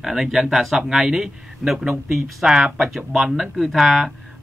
អានេះអញ្ចឹងថាសពថ្ងៃនេះនៅក្នុងទីផ្សារបច្ចុប្បន្នហ្នឹងគឺថា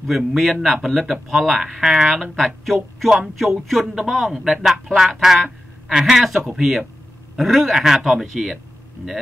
វាមានផលិតផលអាហារហ្នឹងថាជោគជាំជោជន់ត្មង ដែលដាក់ផ្លាកថាអាហារសុខភាព ឬអាហារធម្មជាតិណា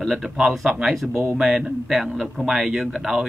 ផលិតផលសពថ្ងៃសម្បូរមែនហ្នឹងទាំងនៅខ្មែរយើងក៏ដោយ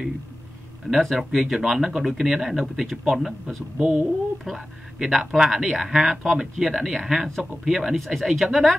នៅស្រុកគេជំនាន់ហ្នឹងក៏ដូចគ្នាដែរនៅប្រទេសជប៉ុនហ្នឹងក៏សម្បូរផ្លាគេដាក់ផ្លាកនេះអាហារធម្មជាតិអានេះអាហារសុខភាពអានេះស្អីស្អីចឹងណាណា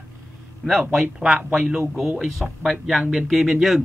អ្វីផ្លាកអ្វី logo អីសពបែបយ៉ាងមានគេមានយើង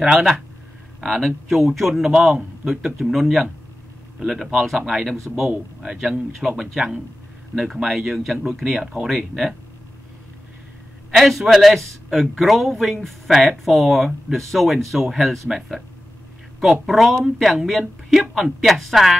ច្រើនណាស់អានឹងជូរជន់ហ្មងដូចទឹកចំនួនអញ្ចឹងផលិតផលសប្ងៃនឹងសម្បូរអញ្ចឹងឆ្លុះបញ្ចាំងនៅខ្មែរយើងអញ្ចឹងដូចគ្នាអត់ខុសទេណា as well as a growing fat for the so and so health method ក៏ព្រមទាំងមានភាពអន្ទះសារ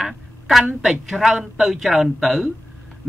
កាន់តែច្រើនទៅច្រើនទៅ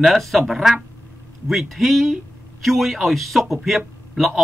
ណាសម្រាប់វិធីជួយឲ្យសុខភាពល្អ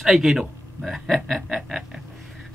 ស្អីគេនោះ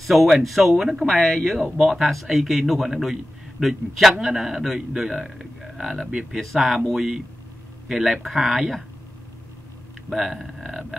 so and so ហ្នឹងខ្មែរយើងបកថាស្អីគេនោះអាហ្នឹងដូចដូចអញ្ចឹងណាដូចដូចរបៀបភាសាមួយគេឡែបខាយ បា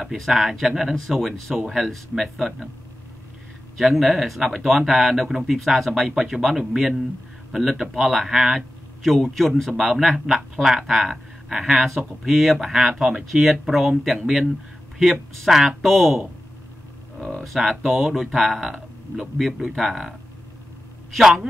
ទភាសាអញ្ចឹងហ្នឹង so and so health method ហ្នឹងអញ្ចឹងណាស្ដាប់ឲ្យតាន់ថានៅក្នុងទីផ្សារសម័យបច្ចុប្បន្នមានផលិតផលអាហារជោជន់សម្បើមណាស់ដាក់ផ្លាកថាអាហារសុខភាពអាហារធម្មជាតិព្រមទាំងមានភាពសាទរសាទរដូចថារបៀបដូចថាចង់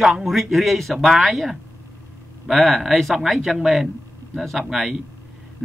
ចង់រីករាយសบายបាទហើយសពថ្ងៃអញ្ចឹងមែនណាសពថ្ងៃ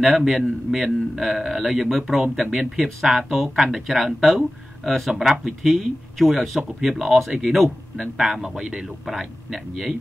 ណាមានមានឥឡូវយើងមើលព្រមទាំងមានភាពសាទរកាន់តែច្រើនទៅសម្រាប់វិធីជួយឲ្យសុខភាពល្អស្អីគេនោះនឹងតាមអ្វីដែលលោកប្រាជ្ញអ្នកនិយាយ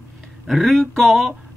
ឬក៏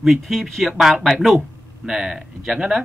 វិធីព្យាបាលបែបនោះណែអញ្ចឹងណា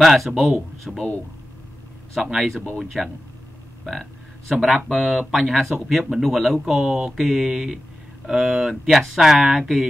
បាទសបោសបោសពថ្ងៃសបោអញ្ចឹងបាទសម្រាប់បញ្ហាសុខភាពមនុស្សឥឡូវក៏គេអឺទះសាគេ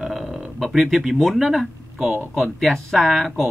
អឺបើប្រៀបធៀបពីមុនណាណា ក៏ក៏ទះសាក៏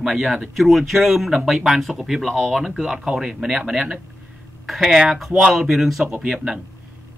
ខ្មែរយើងថាជ្រួលជ្រើមដើម្បីបានសុខភាពល្អហ្នឹងគឺអត់ខុសទេម្នាក់ម្នាក់ហ្នឹង care ខ្វល់ពីរឿងសុខភាពហ្នឹង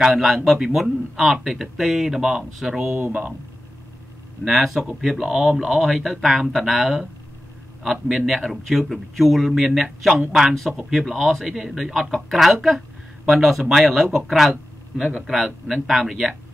កើនឡើងបើពីមុនអត់ទេទេហ្មង0ហ្មងណាសុខភាពល្អល្អហើយទៅតាមតដើអត់មានអ្នករំជើបរំជួលមានអ្នកចង់បានសុខភាពល្អស្អីទេដូចអត់ក៏ក្រើកប៉ុន្តែសម័យឥឡូវក៏ក្រើកណាក៏ក្រើកនឹងតាមរយៈអឺ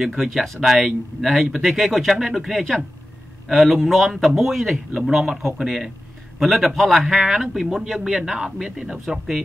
យើងឃើញចាក់ស្ដែងណាហើយប្រទេសគេក៏អញ្ចឹងដែរដូចគ្នាអញ្ចឹងលំនាំតែមួយទេលំនាំអត់ខុសគ្នាផលិតផលអាហារហ្នឹងពីមុនយើងមានណាអត់មានទេនៅស្រុកគេ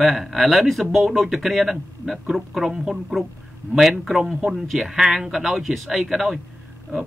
បាទឥឡូវនេះសម្បូរដូចតែគ្នាហ្នឹងណាគ្រប់ក្រុមហ៊ុនគ្រប់មិនក្រុមហ៊ុនជាហាងក៏ដោយជាស្អីក៏ដោយ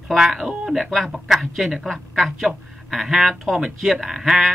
ផ្លាកអូអ្នកខ្លះប្រកាសចេះអ្នកខ្លះប្រកាសចុះអាហារធម្មជាតិអាហារ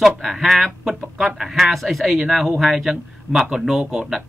សុទ្ធអាហារពិតប្រកបអាហារស្អីស្អីណាហូហែអញ្ចឹងមកកណូក៏ដឹក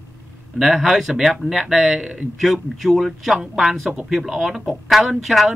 ណាហើយសម្រាប់អ្នកដែលអញ្ជើបអញ្ជួលចង់បានសុខភាពល្អហ្នឹងក៏កើនច្រើន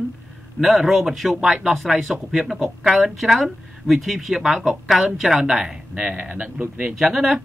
ណារោមធ្យោបាយដោះស្រាយសុខភាពហ្នឹងក៏កើនច្រើន វិធីព្យាបាលក៏កើនច្រើនដែរណែអាហ្នឹងដូចគ្នាអញ្ចឹងណា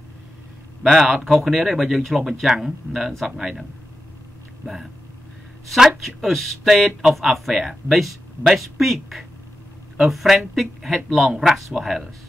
បាទអត់ខុសគ្នាទេបើយើងឆ្លុះបញ្ចាំងនៅសប្តាហ៍ថ្ងៃហ្នឹងបាទ such a state of affair best best speak a frantic headlong rush for health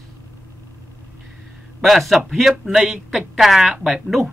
បាទសភាពនៃកិច្ចការបែបនោះ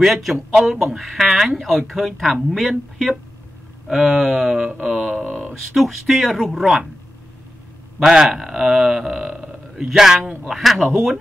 វាចង្អុលបង្ហាញឲ្យឃើញថាមានភាពអឺស្ទុះស្ទារុះរាន់បាទអឺយ៉ាងលះលហួន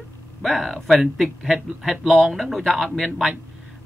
បាទ frantic head headlong ហ្នឹងដូចថាអត់មានបាច់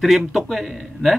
ត្រៀមទុកទេណា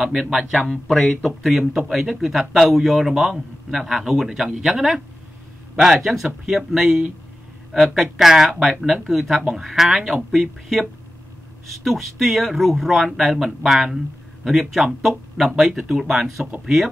អត់មានបាច់ចាំប្រេទុកត្រៀមទុកអីទេគឺថាទៅយកហ្មងណាថាលួនអញ្ចឹងអញ្ចឹងណាបាទអញ្ចឹងសភាពនៃកិច្ចការបែបហ្នឹងគឺថាបង្ហាញអំពីភាព ស្ទុះស្ទារុះរាន់ដែលមិនបានរៀបចំទុកដើម្បីទទួលបានសុខភាព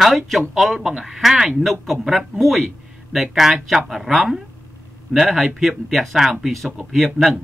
ហើយចង្អុលបង្ហាញនៅកម្រិតមួយ ដែលការចាប់អារម្មណ៍ណាហើយភាពអន្ទះសារអំពីសុខភាពហ្នឹង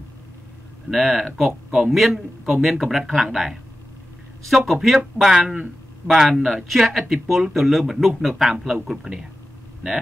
ណាក៏ក៏មានក៏មានកម្រិតខ្លាំងដែរសុខភាពបានបានជះឥទ្ធិពលទៅលើមនុស្សនៅតាមផ្លូវគ្រប់គ្នាណា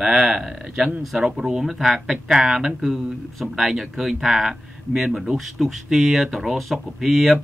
បាទអញ្ចឹងសរុបរួមថាកិច្ចការហ្នឹងគឺសំដែងឲ្យឃើញថា មានមនុស្សស្ទុះស្ទាទៅរកសុខភាព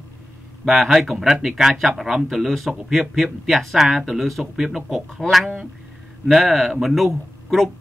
បាទហើយកម្រិតនៃការចាប់អារម្មណ៍ទៅលើសុខភាពភាពអន្ទះសារទៅលើសុខភាពនោះក៏ខ្លាំងណាមនុស្សគ្រប់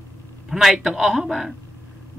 ផ្នែកទាំងអស់បាទ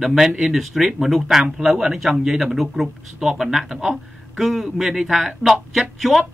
the main industry មនុស្សតាមផ្លូវអានេះចង់និយាយថាមនុស្សគ្រប់ស្ទាប់វណ្ណៈទាំងអស់គឺមានន័យថាដកចិត្តជាប់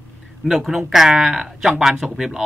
នៅក្នុងការចង់បានសុខភាពល្អ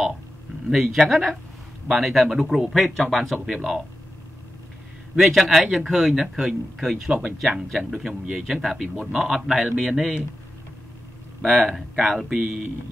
នេះអញ្ចឹងណាបាទន័យថាមនុស្សគ្រប់ប្រភេទចង់បានសុខភាពល្អ វាអញ្ចឹងឯងយើងឃើញណាឃើញឃើញឆ្លុះបញ្ចាំងអញ្ចឹងដូចខ្ញុំនិយាយអញ្ចឹងតែពីមុនមកអត់ដែលមានទេបាទកាលពី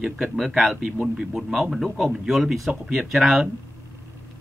យើងគិតមើលកាលពីមុនពីមុនមកមនុស្សក៏មិនយល់ពីសុខភាពច្រើន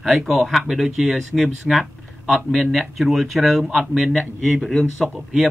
ហើយក៏ហាក់បីដូចជាស្ងៀមស្ងាត់អត់មានអ្នកជ្រួលជ្រើមអត់មានអ្នកនិយាយពីរឿងសុខភាព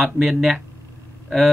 អត់មានអ្នកអឺ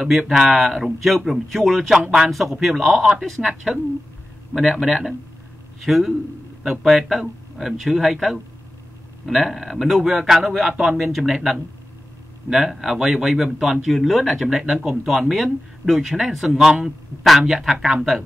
របៀបថារំជើបរំជួលចង់បានសុខភាពល្អអត់ទេស្ងាត់ឈឹងម្នាក់ម្នាក់ហ្នឹងឈឺទៅពេទ្យទៅមិនឈឺហើយទៅ ណាមនុស្សវាកាលនោះវាអត់ទាន់មានចំណេះដឹងណាអ្វីអ្វីវាមិនទាន់ជឿនលឿនអាចំណេះដឹងក៏មិនទាន់មានដូច្នេះសងំតាមយថាកម្មទៅ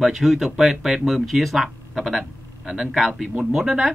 បើឈឺទៅពេទ្យពេទ្យមើលមជាស្លាប់តែប៉ុណ្ណឹងអាហ្នឹងកាលពីមុនមុនណា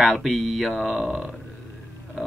កាលពីអឺ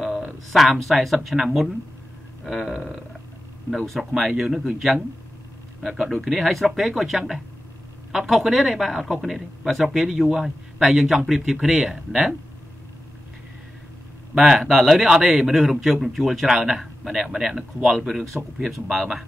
30 40ឆ្នាំមុនអឺនៅស្រុកខ្មែរយើងនោះគឺអញ្ចឹងក៏ដូចគ្នាហើយស្រុកគេក៏អញ្ចឹងដែរអត់ខុសគ្នាទេបាទអត់ខុសគ្នាទេបាទស្រុកគេនេះយូរហើយតែយើងចង់ប្រៀបធៀបគ្នាណា បាទដល់ឥឡូវនេះអត់ទេមនុស្សរំជើបរំជួលច្រើនណាស់ម្នាក់ម្នាក់នឹងខ្វល់ពីរឿងសុខភាពសម្បើមណា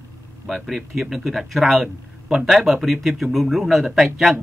បើប្រៀបធៀបនឹងគឺថាច្រើនប៉ុន្តែបើប្រៀបធៀបចំនួនមនុស្សនៅតែតិចចឹង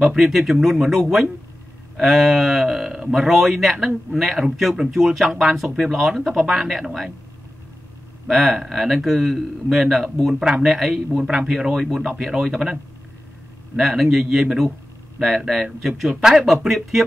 បើប្រៀបធៀបចំនួនមនុស្សវិញអឺ100អ្នកហ្នឹងអ្នករំជើបរំជួលចង់បានសុខភាពល្អហ្នឹងតែប្រហែលអ្នកហ្នឹងឯងបាទអាហ្នឹងគឺមាន4 5អ្នកអី4 5% 4 10%តែប៉ុណ្ណឹងណាអាហ្នឹងនិយាយមនុស្សដែលដែលរំជើបជួលតែបើប្រៀបធៀប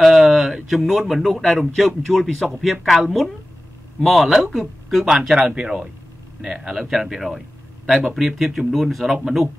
អឺចំនួនមនុស្សដែលរំជើបជួលពីសុខភាពកាលមុនមកឥឡូវគឺគឺបានច្រើនភាគរយនេះឥឡូវច្រើនភាគរយតែបើប្រៀបធៀបចំនួនសរុបមនុស្ស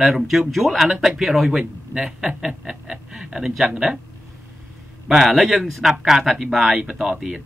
ដែលរំជើបជួលអានឹងតិចភាគរយវិញណាអានឹងចឹងណាបាទឥឡូវយើងស្ដាប់ការអធិប្បាយបន្តទៀត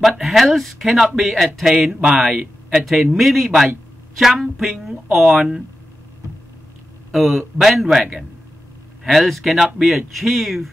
But health cannot be attained by attained merely by jumping on a bandwagon. Health cannot be achieved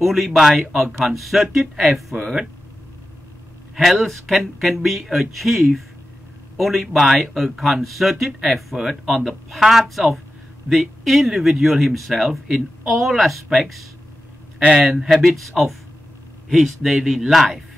only by a concerted effort. Health can, can be achieved only by a concerted effort on the parts of the individual himself in all aspects and habits of his daily life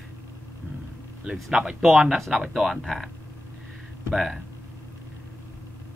លើស្ដាប់ឲ្យតន់ណាស្ដាប់ឲ្យតន់ថាបាទ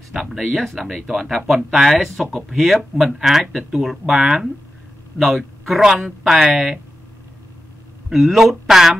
ស្ដាប់ន័យស្ដាប់ន័យតន់ថាប៉ុន្តែសុខភាពមិនអាចទទួលបានដោយ គ្រាន់តែលោតតាម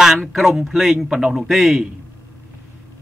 ឡានក្រុមភ្លេងប៉ុណ្ណោះនោះទេ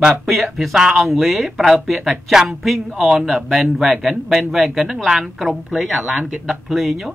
បាទពាក្យភាសាអង់គ្លេសប្រើពាក្យថា jumping on a bandwagon bandwagon ហ្នឹងឡានក្រុមភ្លេងអាឡានគេដឹកភ្លេងហ៎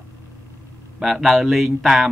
បាទដើរលេងតាម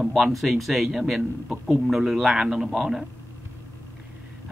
តំបន់ផ្សេងផ្សេងមានប្រគុំនៅលើឡានហ្នឹងហ្មងណា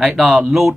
ហើយដល់លោត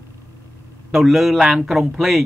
ទៅលើឡានក្រុមភ្លេង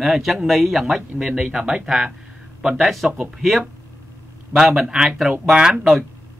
ណាអញ្ចឹងន័យយ៉ាងម៉េចមានន័យថាម៉េចថាប៉ុន្តែសុខភាព បើមិនអាចត្រូវបានដោយ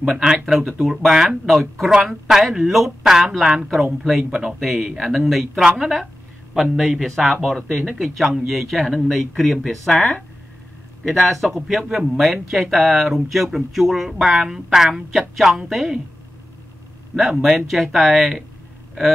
មិនអាចត្រូវទទួលបាន ដោយគ្រាន់តែលោតតាមឡានក្រុមភ្លេងប៉ុណ្ណោះទេអានឹងន័យត្រង់ណាប៉ុន្តែន័យភាសាបរទេសនេះគឺចង់និយាយចេះអានឹងន័យក្រៀមភាសាគេថាសុខភាពវាមិនមែនចេះតែរំជើបរំជួលបានតាមចិត្តចង់ទេណាមិនមែនចេះតែអឺ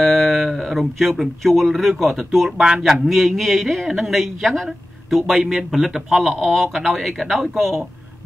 រំជើបរំជួលឬក៏ទទួលបានយ៉ាងងាយងាយទេហ្នឹងន័យអញ្ចឹងណាទោះបីមានផលិតផលល្អក៏ដោយអីក៏ដោយក៏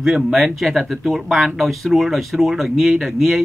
វាមិនមែនចេះតែទទួលបានដោយស្រួលដោយស្រួលដោយងាយដោយងាយ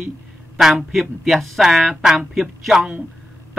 តាមភាពន្ទះសារតាមភាពចង់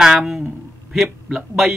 តាមភាពល្បី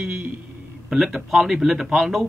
ផលិតផលនេះផលិតផលនោះ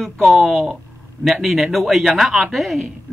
ឬក៏អ្នកនេះអ្នកនោះអីយ៉ាងណាអត់ទេ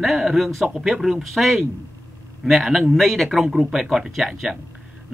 ណារឿងសុខភាពរឿងផ្សេងណាអានឹងន័យដែលក្រុមគ្រូពេទ្យគាត់បញ្ជាក់អញ្ចឹង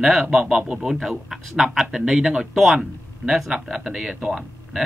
ណាបងបងប្អូនត្រូវស្ដាប់អត្តន័យហ្នឹងឲ្យតន់ណាស្ដាប់អត្តន័យឲ្យតន់ណា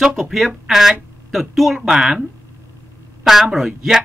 សុខភាពអាចទទួលបាន តាមរយៈ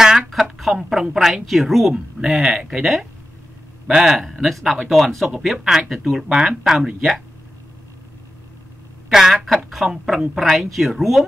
ការខិតខំប្រឹងប្រែងជារួមណែឃើញទេបាទនឹងស្ដាប់ឲ្យតន់សុខភាពអាចទទួលបានតាមរយៈការខិតខំប្រឹងប្រែងជារួម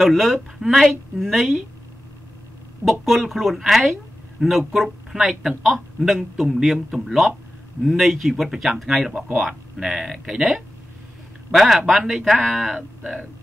ទៅលើផ្នែកនៃបុគ្គលខ្លួនឯងនៅគ្រប់ផ្នែកទាំងអស់និងទំនៀមទម្លាប់នៃជីវិតប្រចាំថ្ងៃរបស់គាត់ណែឃើញទេ បាទបានន័យថា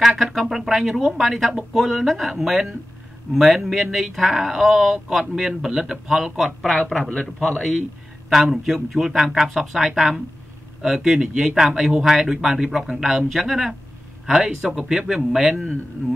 ការខិតខំប្រឹងប្រែងរួមបានន័យថាបុគ្គលហ្នឹងមិនមែនមានន័យថាអូគាត់មានផលិតផលគាត់ប្រើប្រាស់ផលិតផលអីតាមរំជើបរំជួលតាមការផ្សព្វផ្សាយតាមគេនិយាយតាមអីហូហែដូចបានរៀបរាប់ខាងដើមអញ្ចឹងណាហើយសុខភាពវាមិនមែន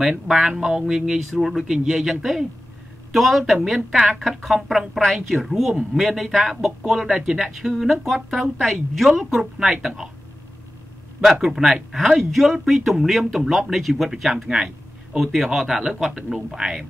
មិនមែនបានមកងាយងាយស្រួលដូចគេនិយាយអញ្ចឹងទេទាល់តែមានការខិតខំប្រឹងប្រែងជារួម មានន័យថាបុគ្គលដែលជាអ្នកឈឺហ្នឹងគាត់ត្រូវតែយល់គ្រប់ផ្នែកទាំងអស់ បាទគ្រប់ផ្នែកហើយយល់ពីទំនៀមទម្លាប់នៃជីវិតប្រចាំថ្ងៃឧទាហរណ៍ថាឥឡូវគាត់ទឹកនោមផ្អែម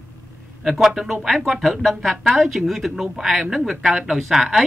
គាត់ទឹកនោមផ្អែមគាត់ត្រូវដឹងថាតើជំងឺទឹកនោមផ្អែមហ្នឹងវាកើតដោយសារអី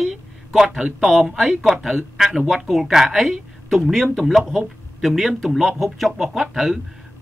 គាត់ត្រូវតមអីគាត់ត្រូវអនុវត្តគោលការណ៍អីទំនៀមទម្លាប់ហូបទំនៀមទម្លាប់ហូបចុករបស់គាត់ត្រូវ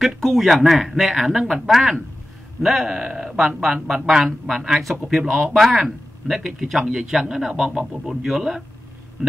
គិតគូរយ៉ាងណាណែអាហ្នឹងបានបានណាបានបានបានបានបានអាចសុខភាពល្អបានណាគេគេចង់និយាយចឹងណាបងបងប្អូនយល់ហ្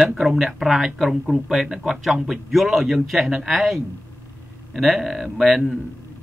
នឹងក្រុមអ្នកប្រាជ្ញក្រុមគ្រូពេទ្យហ្នឹងគាត់ចង់បញ្យល់ឲ្យយើងចេះនឹងឯងណាមិន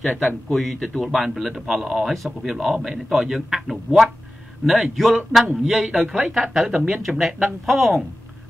ចេះតែអង្គុយទទួលបានផលិតផលល្អហើយសុខភាពល្អមែនទេតើយើងអនុវត្តណាយល់ដឹងនិយាយដោយខ្លីថាត្រូវតែមានចំណេះដឹងផង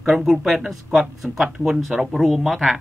ក្រុមគ្រូពេទ្យហ្នឹងស្គាត់សង្កត់ធ្ងន់សរុបរួមមកថា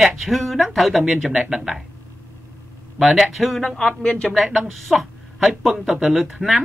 អ្នកឈឺហ្នឹងត្រូវតែមានចំណេះដឹងដែរបើអ្នកឈឺហ្នឹងអត់មានចំណេះដឹងសោះហើយពឹងទៅទៅលើថ្នាំ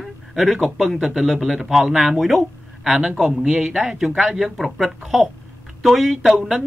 ឬក៏ពឹងទៅទៅលើផលិតផលណាមួយនោះ អាហ្នឹងក៏ងាយដែរជួនកាលយើងប្រព្រឹត្តខុសផ្ទុយទៅនឹង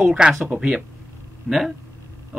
គោលការណ៍សុខភាពណា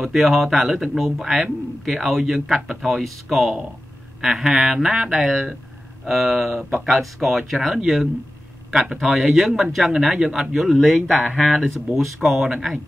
ឧទាហរណ៍ថាឥឡូវទឹកនោមផ្អែមគេឲ្យយើងកាត់បន្ថយស្ករអាហារណាដែលអឺបង្កើតស្ករច្រើនយើងកាត់បន្ថយហើយយើងមិនចឹងណាយើងអត់យល់លេងតែអាហារដែលសម្បូរស្ករនឹងឯង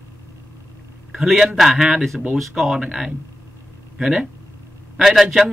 ឃ្លានតែអាហារដែលសម្បូរស្ករនឹងឯងឃើញទេហើយដល់អញ្ចឹង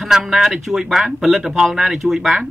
ថ្នាំណាដែលជួយបានផលិតផលណាដែលជួយបាន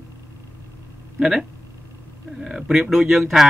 ឃើញទេប្រៀបដូចយើងថា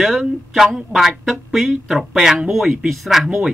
យើងចង់បាចទឹកពីត្រពាំងមួយពីស្រះមួយ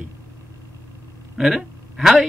ឃើញទេហើយ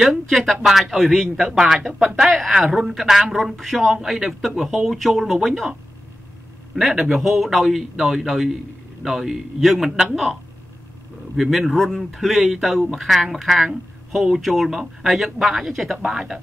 យើងចេះតែបាចឲ្យរីងទៅបាចទៅប៉ុន្តែអារុនក្តាមរុនខ្យងអីដែលទឹកវាហូរចូលមកវិញណាដែលវាហូរដោយដោយដោយដោយយើងមិនដឹងវាមានរុនធ្លាយទៅម្ខាងម្ខាងហូរចូលមកហើយយើងបាចចេះតែបាចទៅ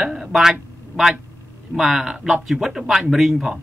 ណាបាចបាច មក10ជីវិតបាចម្រីងផង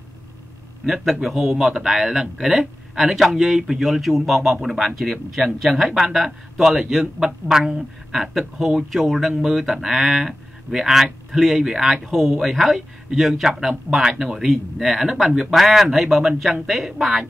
ណាទឹកវាហូរមកដដែលហ្នឹងឃើញទេអានេះចង់និយាយបញ្យលជូនបងបងប្អូនបានជ្រាបអញ្ចឹងអញ្ចឹងហើយបានថាតើយើងបិទបាំងអាទឹកហូរចូលនឹងមើលតាណាវាអាចធ្លាយវាអាចហូរអីហើយយើងចាប់ដើមបាចនឹងរីងណែអានេះបានវាបានហើយបើមិនអញ្ចឹងទេបាច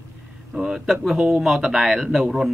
ទឹកវាហូរមកដដែលនៅរុន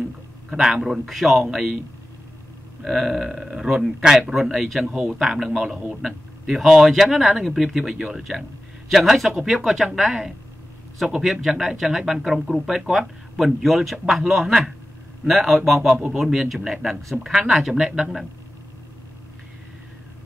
ក្តាមរុនខ្យងអីអឺរុនកែបរុនអីចឹងហូរតាមនឹងមករហូតហ្នឹង ទីហោអញ្ចឹងណានឹងប្រៀបធៀបឲ្យយល់អញ្ចឹងអញ្ចឹងហើយសុខភាពក៏ចឹងដែរសុខភាពអញ្ចឹងដែរអញ្ចឹងហើយបានក្រុមគ្រូពេទ្យគាត់ពន្យល់ច្បាស់លាស់ណាស់ណាឲ្យបងបងប្អូនមានចំណេះដឹងសំខាន់ណាស់ចំណេះដឹងហ្នឹង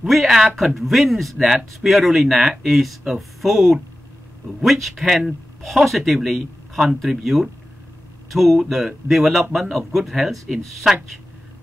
We are convinced that spirulina is a food which can positively contribute to the development of good health in such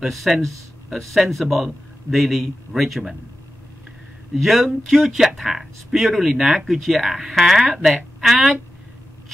a sense a sensible daily regimen យើងជឿជាក់ថា spirulina គឺជាអាហារដែលអាច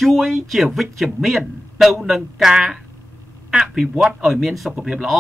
ជួយជាវិជ្ជមាន ទៅនឹងការអភិវឌ្ឍឲ្យមានសុខភាពល្អ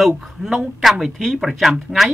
នៅក្នុងកម្មវិធីប្រចាំថ្ងៃ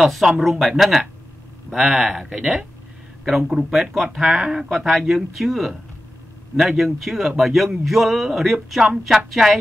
ដ៏សមរម្យបែបហ្នឹងបាទឃើញទេក្រុមគ្រូពេទ្យគាត់ថាគាត់ថាយើងជឿណាយើងជឿបើយើងយល់រៀបចំចាត់ចែង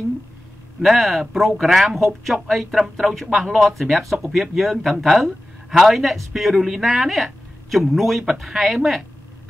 ណាប្រូក្រាមហូបចុកអីត្រឹមត្រូវច្បាស់លាស់សម្រាប់សុខភាពយើងត្រឹមត្រូវ ហើយនេះ spirulina នេះជំនួយបន្ថែម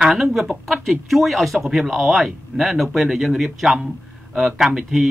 អានឹងវាប្រកាសជាជួយឲ្យសុខភាពល្អហើយណានៅពេលដែលយើងរៀបចំកម្មវិធី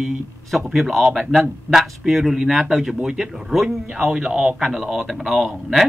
សុខភាពល្អបែបហ្នឹងដាក់ spirulina ទៅជាមួយទៀតរុញឲ្យល្អកាន់តែល្អតែម្ដងណា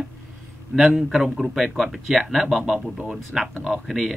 នឹងក្រុមគ្រូពេទ្យគាត់បញ្ជាក់ណាបងបងប្អូនស្ដាប់ទាំងអស់គ្នា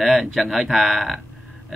ណាអញ្ចឹងហើយថា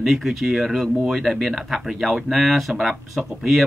នេះគឺជារឿងមួយដែលមានអត្ថប្រយោជន៍ណា សម្រាប់សុខភាព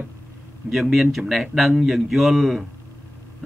យើងមានចំណេះដឹងយើងយល់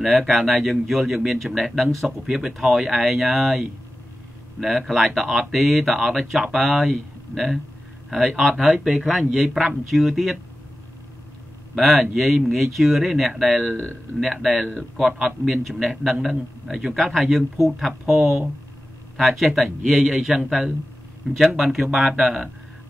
ណាកាលណាយើងយល់យើងមានចំណេះដឹងសុខភាពវាថយឯងហើយណាខ្លាចតអត់ទេតអត់ឲ្យចប់ហើយណាហើយអត់ហើយពេលខ្លះនិយាយប្រាប់មិនជឿទៀតបាទនិយាយមិនងាយជឿទេអ្នកដែលអ្នកដែលគាត់អត់មានចំណេះដឹងហ្នឹងហើយជួនកាលថាយើងភូតថាផថាចេះតែនិយាយអីចឹងទៅអញ្ចឹងបានខ្ញុំបាទ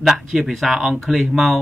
ដាក់ជាភាសាអង់គ្លេសមក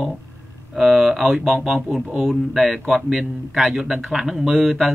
អឺឲ្យបងបងប្អូនប្អូនដែលគាត់មានការយល់ដឹងខ្លះហ្នឹងមើលទៅ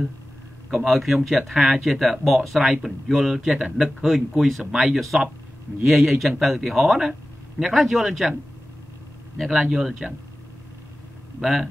កុំឲ្យខ្ញុំចេះថាចេះតែបកស្រាយបញ្យលចេះតែនឹកឃើញអង្គុយសម័យយសពនិយាយអីចឹងទៅឧទាហរណ៍ណាអ្នកខ្លះយល់អញ្ចឹងអ្នកខ្លះយល់អញ្ចឹងបាទ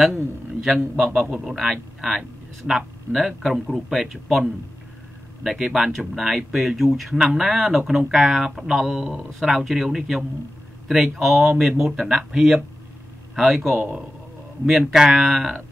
នឹងអញ្ចឹងបងបងប្អូនអាចអាចស្ដាប់ណាក្រុមគ្រូពេទ្យជប៉ុនដែលគេបានចំណាយពេលយូរឆ្នាំណា នៅក្នុងការផ្ដល់ស្រាវជ្រាវនេះខ្ញុំត្រេកអរមានមោទនភាពហើយក៏មានការ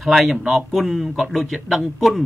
ថ្លែងអំណរគុណក៏ដូចជាដឹងគុណ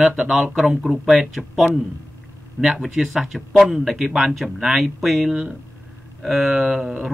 នៅទៅដល់ក្រុមគ្រូពេទ្យជប៉ុន អ្នកវិទ្យាសាស្ត្រជប៉ុន ដែលគេបានចំណាយពេលអឺ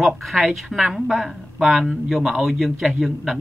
រាប់ខែឆ្នាំបាទបានយកមកឲ្យយើងចេះយើងដឹង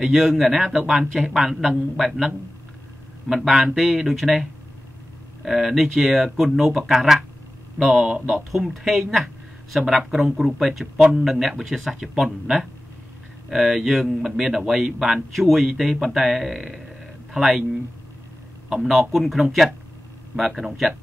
ហើយយើងណាទៅបានចេះបានដឹងបែបហ្នឹងมันបានទេដូច្នេះនេះជាគុណូបការៈដ៏ដ៏ធំធេងណាស់សម្រាប់ក្រុមគ្រូពេទ្យជប៉ុននិងអ្នកវិទ្យាសាស្ត្រជប៉ុនណាយើងមិនមានអ្វីបានជួយទេប៉ុន្តែថ្លែង អំណរគុណក្នុងចិត្តបាទក្នុងចិត្ត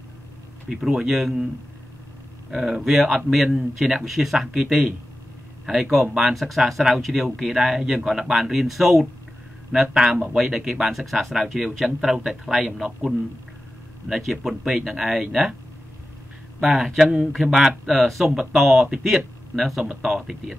ពីព្រោះយើងវាអត់មានជាអ្នកវិទ្យាសាស្ត្រគេទេហើយក៏មិនបានសិក្សាស្រាវជ្រាវគេដែរយើងគ្រាន់តែបានរៀនសូត្រណាតាមអ្វីដែលគេបានសិក្សាស្រាវជ្រាវអញ្ចឹងត្រូវតែថ្លែងអំណរគុណដែលជាពុនពេកនឹងឯងណាបាទអញ្ចឹងខ្ញុំបាទសូមបន្តតិចទៀតណាសូមបន្តតិចទៀត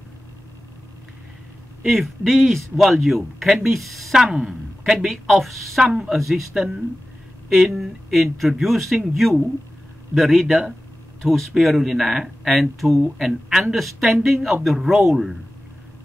if these volume can be some can be of some assistance in introducing you the reader to spirulina and to an understanding of the role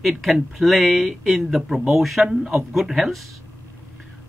it can play in the promotion of good health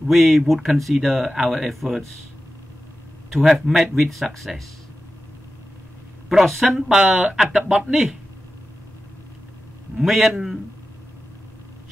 we would consider our efforts to have met with success ប្រសិនបើអត្តបទនេះមាន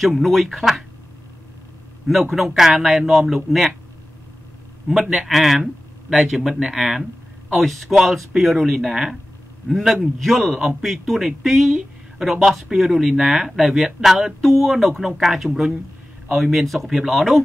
ជំនួយខ្លះ នៅក្នុងការណែនាំលោកអ្នកមិត្តអ្នកអាន ដែលជាមិត្តអ្នកអានឲ្យស្គាល់ spirulina និងយល់អំពីទួនាទីរបស់ spirulina ដែលវាដើរតួនៅក្នុងការជំរុញឲ្យមានសុខភាពល្អនោះ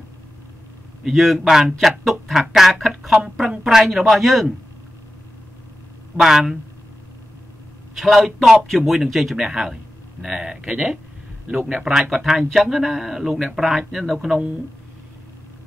យើងបានចាត់ទុកថាការខិតខំប្រឹងប្រែងរបស់យើង បានឆ្លើយតបជាមួយនឹងជ័យជំនះហើយណែឃើញទេ លោកអ្នកប្រាជ្ញគាត់ថាអញ្ចឹងណាលោកអ្នកប្រាជ្ញនៅក្នុង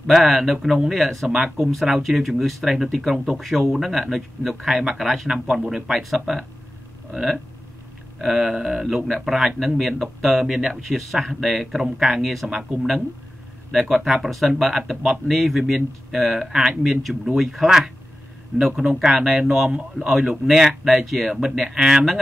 បាទនៅក្នុងនេះសមាគមស្រាវជ្រាវជំងឺ stress នៅទីក្រុងតូក្យូហ្នឹងនៅនៅខែមករាឆ្នាំ1980ណាអឺលោកអ្នកប្រាជ្ញហ្នឹងមានដុកទ័រមានអ្នកវិទ្យាសាស្ត្រដែលក្រុមការងារសមាគមហ្នឹងដែលគាត់ថាប្រសិនបើអត្តបទនេះវាមានអាចមានជំនួយខ្លះនៅក្នុងការណែនាំឲ្យលោកអ្នកដែលជាមិត្តអ្នកអានហ្នឹង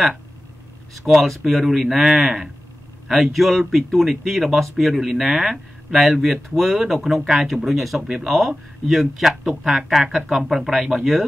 ស្គាល់ spirulina ហើយយល់ពីទូនីតិរបស់ spirulina ដែលវាធ្វើនៅក្នុងការជំរុញឲ្យសុខភាពល្អយើងចាត់ទុកថាការខិតខំប្រឹងប្រែងរបស់យើង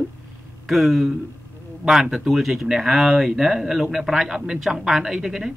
គឺបានទទួលជាជំនះហើយណាលោកអ្នកប្រាជ្ញអត់មានចង់បានអីទេគេទេ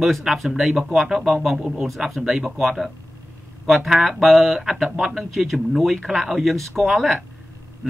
មើលស្ដាប់សម្ដីរបស់គាត់បងបងប្អូនស្ដាប់សម្ដីរបស់គាត់គាត់ថាបើអត្តបទនឹងជាជំនួយខ្លះឲ្យយើងស្គាល់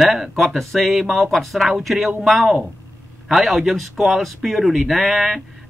ណាគាត់ទៅសេមកគាត់ស្រាវជ្រាវមកហើយឲ្យយើងស្គាល់ spirulina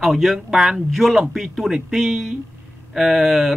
ឲ្យយើងបានយល់អំពីទូនីតិអឺ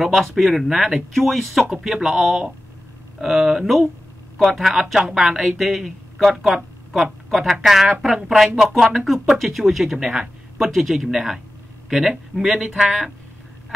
របស់ spirulina ដែលជួយសុខភាពល្អអឺនោះគាត់ថាអត់ចង់បានអីទេគាត់គាត់គាត់គាត់ថាការប្រឹងប្រែងរបស់គាត់ហ្នឹងគឺពិតជាជួយជាចំណេះហើយពិតជាជាចំណេះហើយគេណាមានន័យថា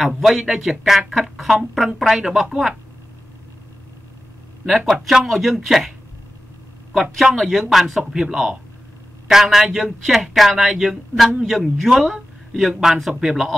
អ្វីដែលជាការខិតខំប្រឹងប្រែងរបស់គាត់ណាគាត់ចង់ឲ្យយើងចេះគាត់ចង់ឲ្យយើងបានសុខភាពល្អកាលណាយើងចេះកាលណាយើងដឹងយើងយល់ យើងបានសុខភាពល្អ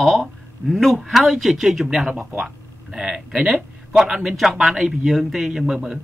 នោះហើយជាជ័យជំនះរបស់គាត់ណែឃើញទេគាត់អត់មានចង់បានអីពីយើងទេយើងមើលមើល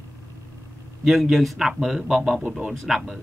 យើងយើងស្ដាប់មើលបងបងប្អូនស្ដាប់មើល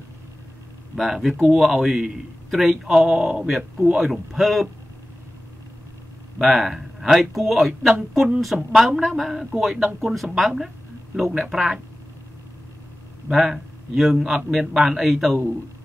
បាទវាគួរឲ្យត្រេកអរវាគួរឲ្យរំភើបបាទហើយគួរឲ្យដឹងគុណសម្បើមណាបាទគួរឲ្យដឹងគុណសម្បើមណាលោកអ្នកប្រាជ្ញបាទយើងអត់មានបានអីទៅ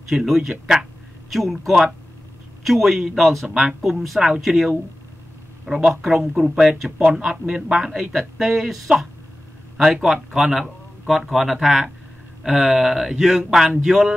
ជាលុយជាកាក់ជូនគាត់ ជួយដល់សមាគមស្រាវជ្រាវ របស់ក្រមគ្រូពេទ្យជប៉ុនអត់មានបានអីតែទេសោះហើយគាត់គ្រាន់តែគាត់គ្រាន់តែថាអឺយើងបានយល់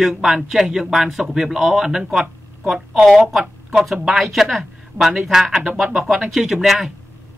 យើងបានចេះយើងបានសុខភាពល្អអានឹងគាត់គាត់អគាត់គាត់សប្បាយចិត្តណាបានន័យថាអត្តបទរបស់គាត់នឹងជាជំនះហើយ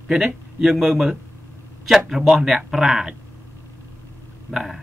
គេនេះយើងមើលមើលចិត្តរបស់អ្នកប្រាជ្ញបាទ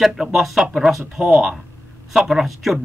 ចិត្តរបស់សពរសធរសពរសជន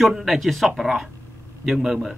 ជនដែលជាសពរសយើងមើលមើល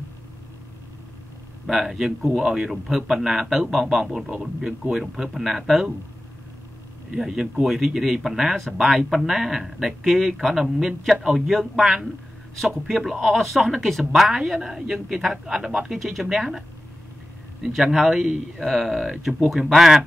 បាទយើងគួរឲ្យរំភើបបណ្ណាទៅបងបងប្អូនប្អូនយើងគួរឲ្យរំភើបបណ្ណាទៅយើងគួររីករាយបណ្ណាសបាយបណ្ណា ដែលគេគ្រាន់តែមានចិត្តឲ្យយើងបាន សុខភាពល្អសោះណាគេសបាយណាយើងគេថាអត្តបទគេជ័យជំនះណាអញ្ចឹងហើយចំពោះខ្ញុំបាទ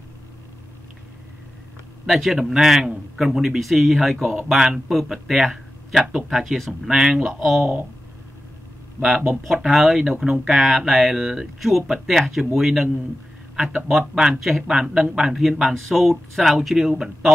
ដែលជាតំណាងក្រុមហ៊ុន ABC ហើយក៏បានពើប្រទះ ចាត់ទុកថាជាសំណាងល្អបាទបំផុតហើយនៅក្នុងការដែលជួបប្រទះជាមួយនឹងអត្តបទបានចេះបានដឹងបានរៀនបានសូត្រស្រាវជ្រាវបន្ត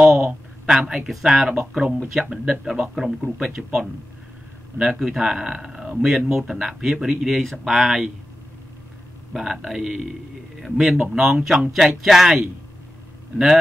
តាមឯកសាររបស់ក្រមវិជ្ជបណ្ឌិតរបស់ក្រមគ្រូពេទ្យជប៉ុនណាគឺថាមានមោទនភាពរីករាយសប្បាយបាទហើយមានបំណងចង់ចែកចាយណា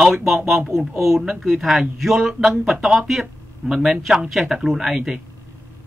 ឲ្យបងបងប្អូនប្អូនហ្នឹងគឺថាយល់ដឹងបន្តទៀត មិនមែនចង់ចេះតែខ្លួនឯងទេ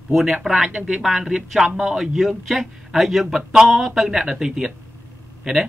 ព្រោះអ្នកប្រាជ្ញហ្នឹងគេបានរៀបចំមកឲ្យយើងចេះហើយយើងបន្តទៅអ្នកដទៃទៀតឃើញទេ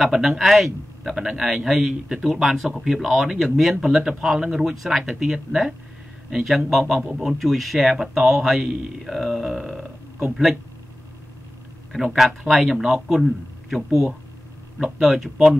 តែប៉ុណ្្នឹងឯងតែប៉ុណ្្នឹងឯងហើយទទួលបានសុខភាពល្អនេះយើងមានផលិតផលហ្នឹងរួចស្រេចទៅទៀតណាអញ្ចឹងបងបងប្អូនជួយ share បន្តឲ្យអឺកុំភ្លេចក្នុងការថ្លែងអំណរគុណចំពោះដុកទ័រជប៉ុន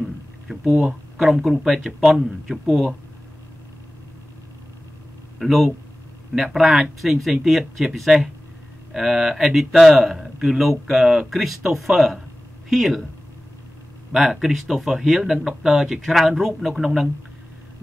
ចំពោះក្រុមគ្រូពេទ្យជប៉ុនចំពោះ លោកអ្នកប្រាជ្ញផ្សេងផ្សេងទៀតជាពិសេស editor គឺលោក Christopher Hill បាទ Christopher Hill និង Dr. ជាច្រើនរូបនៅក្នុងនឹង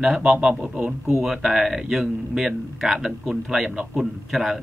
ណាបងបងប្អូនគួរតែយើងមានការដឹងគុណថ្លៃអំណរគុណច្រើន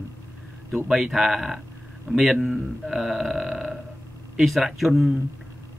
ទោះបីថាមានអឺអិសរាជជន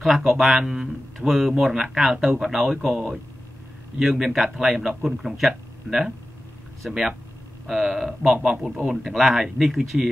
ខ្លះក៏បានធ្វើមរណកាលទៅក៏ដោយក៏យើងមានការថ្លែងអំណរគុណក្នុងចិត្តណា សម្រាប់អឺបងបងប្អូនប្អូនទាំងឡាយនេះគឺជា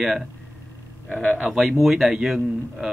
អ្វីមួយដែលយើងអឺ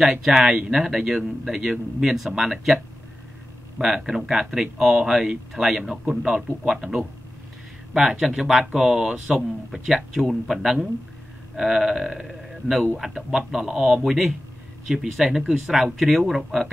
ចែកចាយណាដែលយើងដែលយើងមានសមានចិត្តបាទក្នុងការត្រេកអរហើយថ្លែងអំណរគុណដល់ពួកគាត់ទាំងនោះបាទអញ្ចឹងខ្ញុំបាទក៏សូមបញ្ជាក់ជូនប៉ុណ្ណឹងអឺនៅអត្ថបទដ៏ល្អមួយនេះ ជាពិសេសហ្នឹងគឺស្រាវជ្រាវ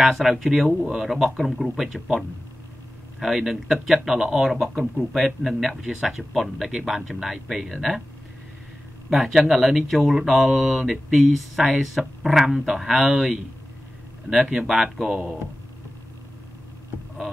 ការស្រាវជ្រាវរបស់ក្រុមគ្រូពេទ្យជប៉ុន ហើយនឹងទឹកចិត្តដ៏ល្អរបស់ក្រុមគ្រូពេទ្យនិងអ្នកវិទ្យាសាស្ត្រជប៉ុនដែលគេបានចំណាយពេលណាបាទអញ្ចឹងឥឡូវនេះចូលដល់នាទី45ទៅហើយណាខ្ញុំបាទក៏អឺ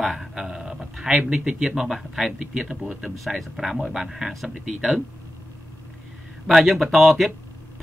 បាទអឺបន្ថែមនេះតិចទៀតមកបាទបន្ថែមតិចទៀតព្រោះទៅ45មកឲ្យបាន50នាទីទៅបាទយើងបន្តទៀត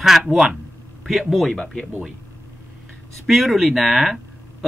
part 1ភាគ1បាទភាគ1 Spirulina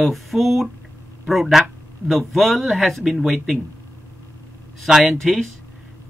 a food product the world has been waiting scientists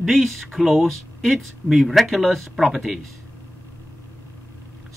disclose its miraculous properties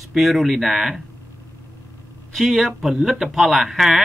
spirulina ជាផលិតផលអាហារ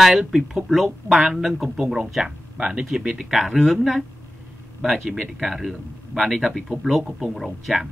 ដែលពិភពលោកបាននឹងកំពុងរងចាំបាទនេះជាមេតិការឿងណាបាទជាមេតិការឿងបាទនេះថាពិភពលោកកំពុងរងចាំ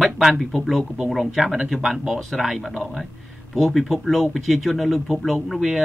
មិនបានពិភពលោកកំពុងរងចាំអានឹងខ្ញុំបានបកស្រាយម្ដងហើយព្រោះពិភពលោកប្រជាជននៅលើពិភពលោកនោះវា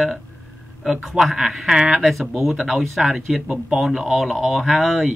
ខ្វះអាហារដែលសម្បូរទៅដោយសារជាតិបំពន់ល្អល្អហើយ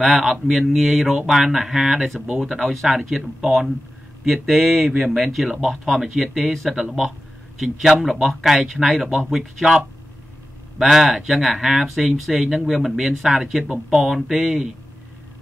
បាទអត់មានងាយរកបានអាហារដែលសម្បូរទៅដោយសារជាតិបំពន់ទៀតទេវាមិនមែនជារបស់ធម្មជាតិទេសិតតែរបស់ចិញ្ចឹមរបស់កែច្នៃរបស់វិចខ្ចប់បាទអញ្ចឹងអាហារផ្សេងផ្សេងហ្នឹងវាមិនមានសារជាតិបំពន់ទេ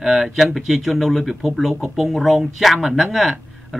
អញ្ចឹងប្រជាជននៅលើពិភពលោកកំពុងរងចាំអាហ្នឹង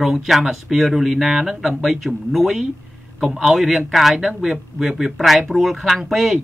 រងចាំអា spirulina ហ្នឹងដើម្បីជំនួយ កុំឲ្យរាងកាយហ្នឹងវាវាប្រែប្រួលខ្លាំងពេក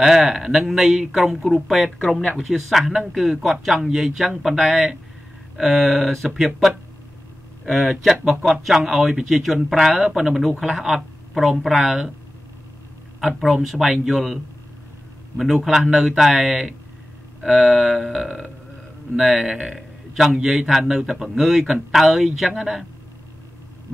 បាទនឹងនៃក្រមគ្រូពេទ្យក្រមអ្នកវិទ្យាសាស្ត្រហ្នឹងគឺគាត់ចង់និយាយអញ្ចឹងប៉ុន្តែអឺសភាពពិតអឺចិត្តរបស់គាត់ចង់ឲ្យប្រជាជនប្រើប៉ុន្តែមនុស្សខ្លះអត់ព្រមប្រើអត់ព្រមស្វែងយល់មនុស្សខ្លះនៅតែអឺណែចង់និយាយថានៅតែបង្ងើយកន្តើយអញ្ចឹងណា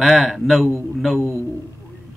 បាទនៅនៅ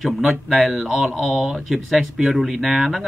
ចំណុចដែលល្អល្អជាពិសេស spirulina ហ្នឹង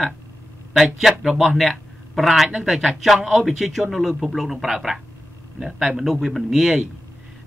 តែចិត្តរបស់អ្នកប្រាជ្ញហ្នឹងតែចាចង់ឲ្យប្រជាជននៅលើពិភពលោកនឹងប្រើប្រាស់តែមនុស្សវាមិនងាយ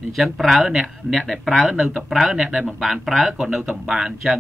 អញ្ចឹងប្រើអ្នកអ្នកដែលប្រើនៅតែប្រើអ្នកដែលមិនបានប្រើក៏នៅតែមិនបានអញ្ចឹង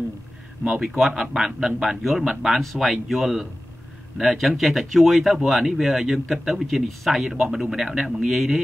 មកពីគាត់អត់បានដឹងបានយល់មិនបានស្វែងយល់ណាអញ្ចឹងចេះតែជួយទៅព្រោះអានេះវាយើងគិតទៅវាជានិស័យរបស់មនុស្សម្នាក់ម្នាក់មិនងាយទេ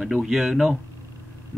មនុស្សយើងនោះ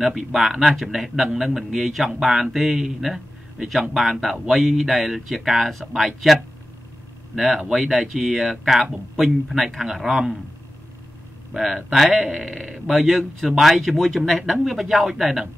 ណាពិបាកណាស់ចំណេះដឹងហ្នឹងមិនងាយចង់បានទេណាវាចង់បានតែអ្វីដែលជាការសប្បាយចិត្តណាអ្វីដែលជាការបំពេញផ្នែកខាងអារម្មណ៍បាទតែបើយើងសប្បាយជាមួយចំណេះដឹងវាប្រយោជន៍ដែរហ្នឹង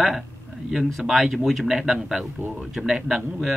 បាទយើងសប្បាយជាមួយចំណេះដឹងទៅព្រោះចំណេះដឹងវា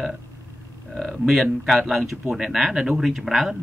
មានកើតឡើងចំពោះអ្នកណាដែលនោះរីកចម្រើន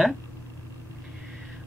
ណា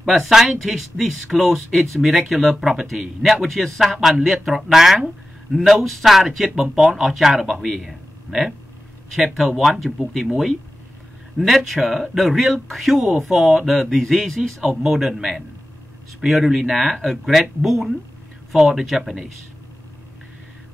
បាទ scientists disclose its molecular property អ្នកវិទ្យាសាស្ត្របានលាតត្រដាង នៅសារជាតិបំពន់អស្ចារ្យរបស់វាណា chapter 1ចំពុកទី1 nature the real cure for the diseases of modern man spirulina a great boon for the japanese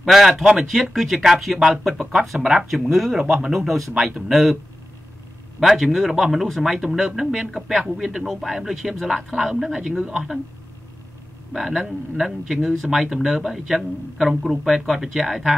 បាទធម្មជាតិគឺជាការព្យាបាលពិតប្រាកដសម្រាប់ជំងឺរបស់មនុស្សនៅសម័យទំនើប បាទជំងឺរបស់មនុស្សសម័យទំនើបហ្នឹងមានកាពះពោះវៀនទឹកនោមផ្អែមលើឈាមសន្លាក់ថ្លើមហ្នឹងអាជំងឺអស់ហ្នឹងបាទហ្នឹងហ្នឹងជំងឺសម័យទំនើបហើយអញ្ចឹងក្រុមគ្រូពេទ្យគាត់បញ្ជាក់ឲ្យថា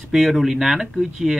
spirulina ហ្នឹងគឺជា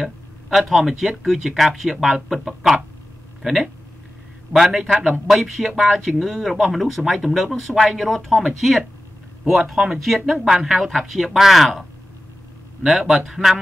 ធម្មជាតិគឺជាការព្យាបាលពិតប្រាកដឃើញទេបាទន័យថាដើម្បីព្យាបាលជំងឺរបស់មនុស្សសម័យទំនើបហ្នឹងស្វែងរកធម្មជាតិព្រោះធម្មជាតិហ្នឹងបានហៅថាព្យាបាលណាបើថ្នាំ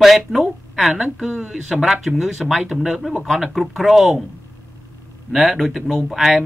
ពេទ្យនោះ អាហ្នឹងគឺសម្រាប់ជំងឺសម័យទំនើបនេះបើគ្រាន់តែគ្រប់គ្រងណាដោយទឹកនោមផ្អែម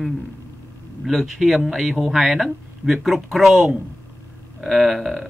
លើឈាមអីហូហែហ្នឹងវាគ្រប់គ្រងអឺ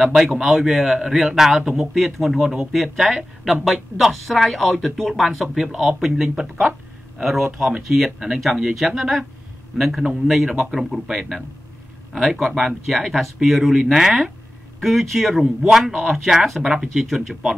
ដើម្បីកុំឲ្យវារៀលដាលទៅមុខទៀតធ្ងន់ធ្ងរទៅមុខទៀតចែដើម្បីដោះស្រាយឲ្យទទួលបានសុខភាពល្អពេញលេញពិតប្រាកដរកធម្មជាតិអានឹងចង់និយាយចឹងណានឹងក្នុងន័យរបស់ក្រុមគ្រូពេទ្យហ្នឹងហើយគាត់បានបញ្ជាក់ថា spirulina គឺជារង្វាន់ដ៏អស្ចារ្យសម្រាប់ប្រជាជនជប៉ុន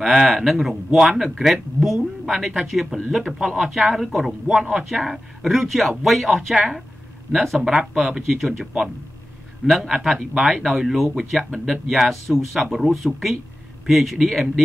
បាទនឹងរង្វាន់ Great Boon បានន័យថាជាផលិតផលអស្ចារ្យឬក៏រង្វាន់អស្ចារ្យឬជាអវ័យអស្ចារ្យណាសម្រាប់ប្រជាជនជប៉ុននិងអត្ថាធិប្បាយដោយលោកវិជ្ជបណ្ឌិតយ៉ាស៊ូសាបរុស៊ូគី PhD MD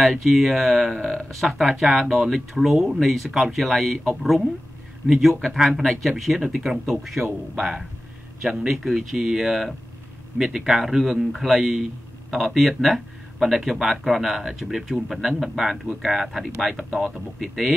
ដែលជាសាស្ត្រាចារ្យដ៏លេចធ្លោនៃសាកលវិទ្យាល័យអប់រំនាយកដ្ឋានផ្នែកចិត្តវិទ្យានៅទីក្រុងតូក្យូបាទអញ្ចឹងនេះគឺជាមេតិការឿងខ្លីតទៀតណា ប៉ុន្តែខ្ញុំបាទគ្រាន់តែជម្រាបជូនប៉ុណ្ណឹងមិនបានធ្វើការអធិប្បាយបន្តទៅមុខទៀតទេ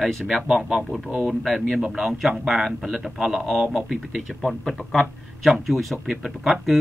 ហើយសម្រាប់បងបងប្អូនប្អូនដែលមានបំណងចង់បានផលិតផលល្អមកពីប្រទេសជប៉ុនពិតប្រាកដចង់ជួយសុខភាពពិតប្រាកដគឺ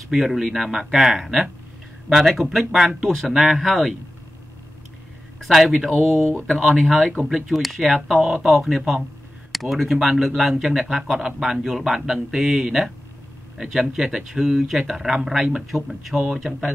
Spirulina maca ណាបាទហើយកុំភ្លេចបានទស្សនាហើយខ្សែវីដេអូទាំងអស់នេះហើយកុំភ្លេចជួយ share តតគ្នាផងព្រោះដូចខ្ញុំបានលើកឡើងអញ្ចឹងអ្នកខ្លះគាត់អត់បានយល់បានដឹងទេណាអញ្ចឹងចេះតែឈឺចេះតែរ៉ាំរ៉ៃមិនឈប់មិនឈរអញ្ចឹងទៅ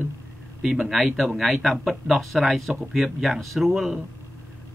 ពីមួយថ្ងៃទៅមួយថ្ងៃតាមពិតដោះស្រាយសុខភាពយ៉ាងស្រួល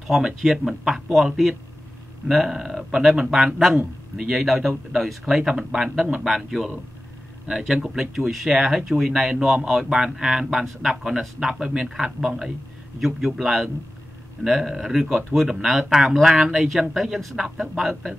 ធម្មជាតិមិនប៉ះពាល់ទៀតណាប៉ុន្តែมันបានដឹងនិយាយដោយទៅដោយស្ខ្លីថាมันបានដឹងมันបានយល់អញ្ចឹងកុំភ្លេចជួយ share ហើយជួយណែនាំឲ្យបានអានបានស្ដាប់គ្រាន់តែស្ដាប់ឲ្យមានខាត់បងអីយប់យប់ឡើងណាឬក៏ធ្វើដំណើរតាមឡានអីចឹងទៅយើងស្ដាប់ទៅបើកទៅ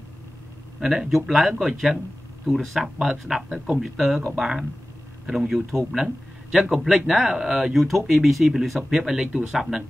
ណាយប់ឡើងក៏អញ្ចឹងទូរស័ព្ទបើកស្ដាប់ទៅកុំព្យូទ័រក៏បានក្នុង YouTube ហ្នឹង អញ្ចឹងកុំភ្លេចណា YouTube EBC ពលិសុខភាពឲ្យលេខទូរស័ព្ទហ្នឹង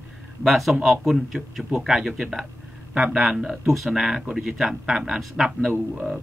បាទសូមអរគុណចំពោះការយកចិត្តដាក់តាមដានទស្សនាក៏ដូចជាតាមដានស្ដាប់នៅ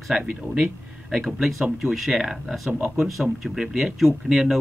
ខ្សែវីដេអូនេះហើយកុំភ្លេចសូមជួយ share សូមអរគុណសូមជម្រាបលាជួបគ្នានៅ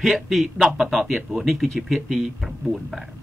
ភាគទី10បន្តទៀតព្រោះនេះគឺជាភាគទី9បាទ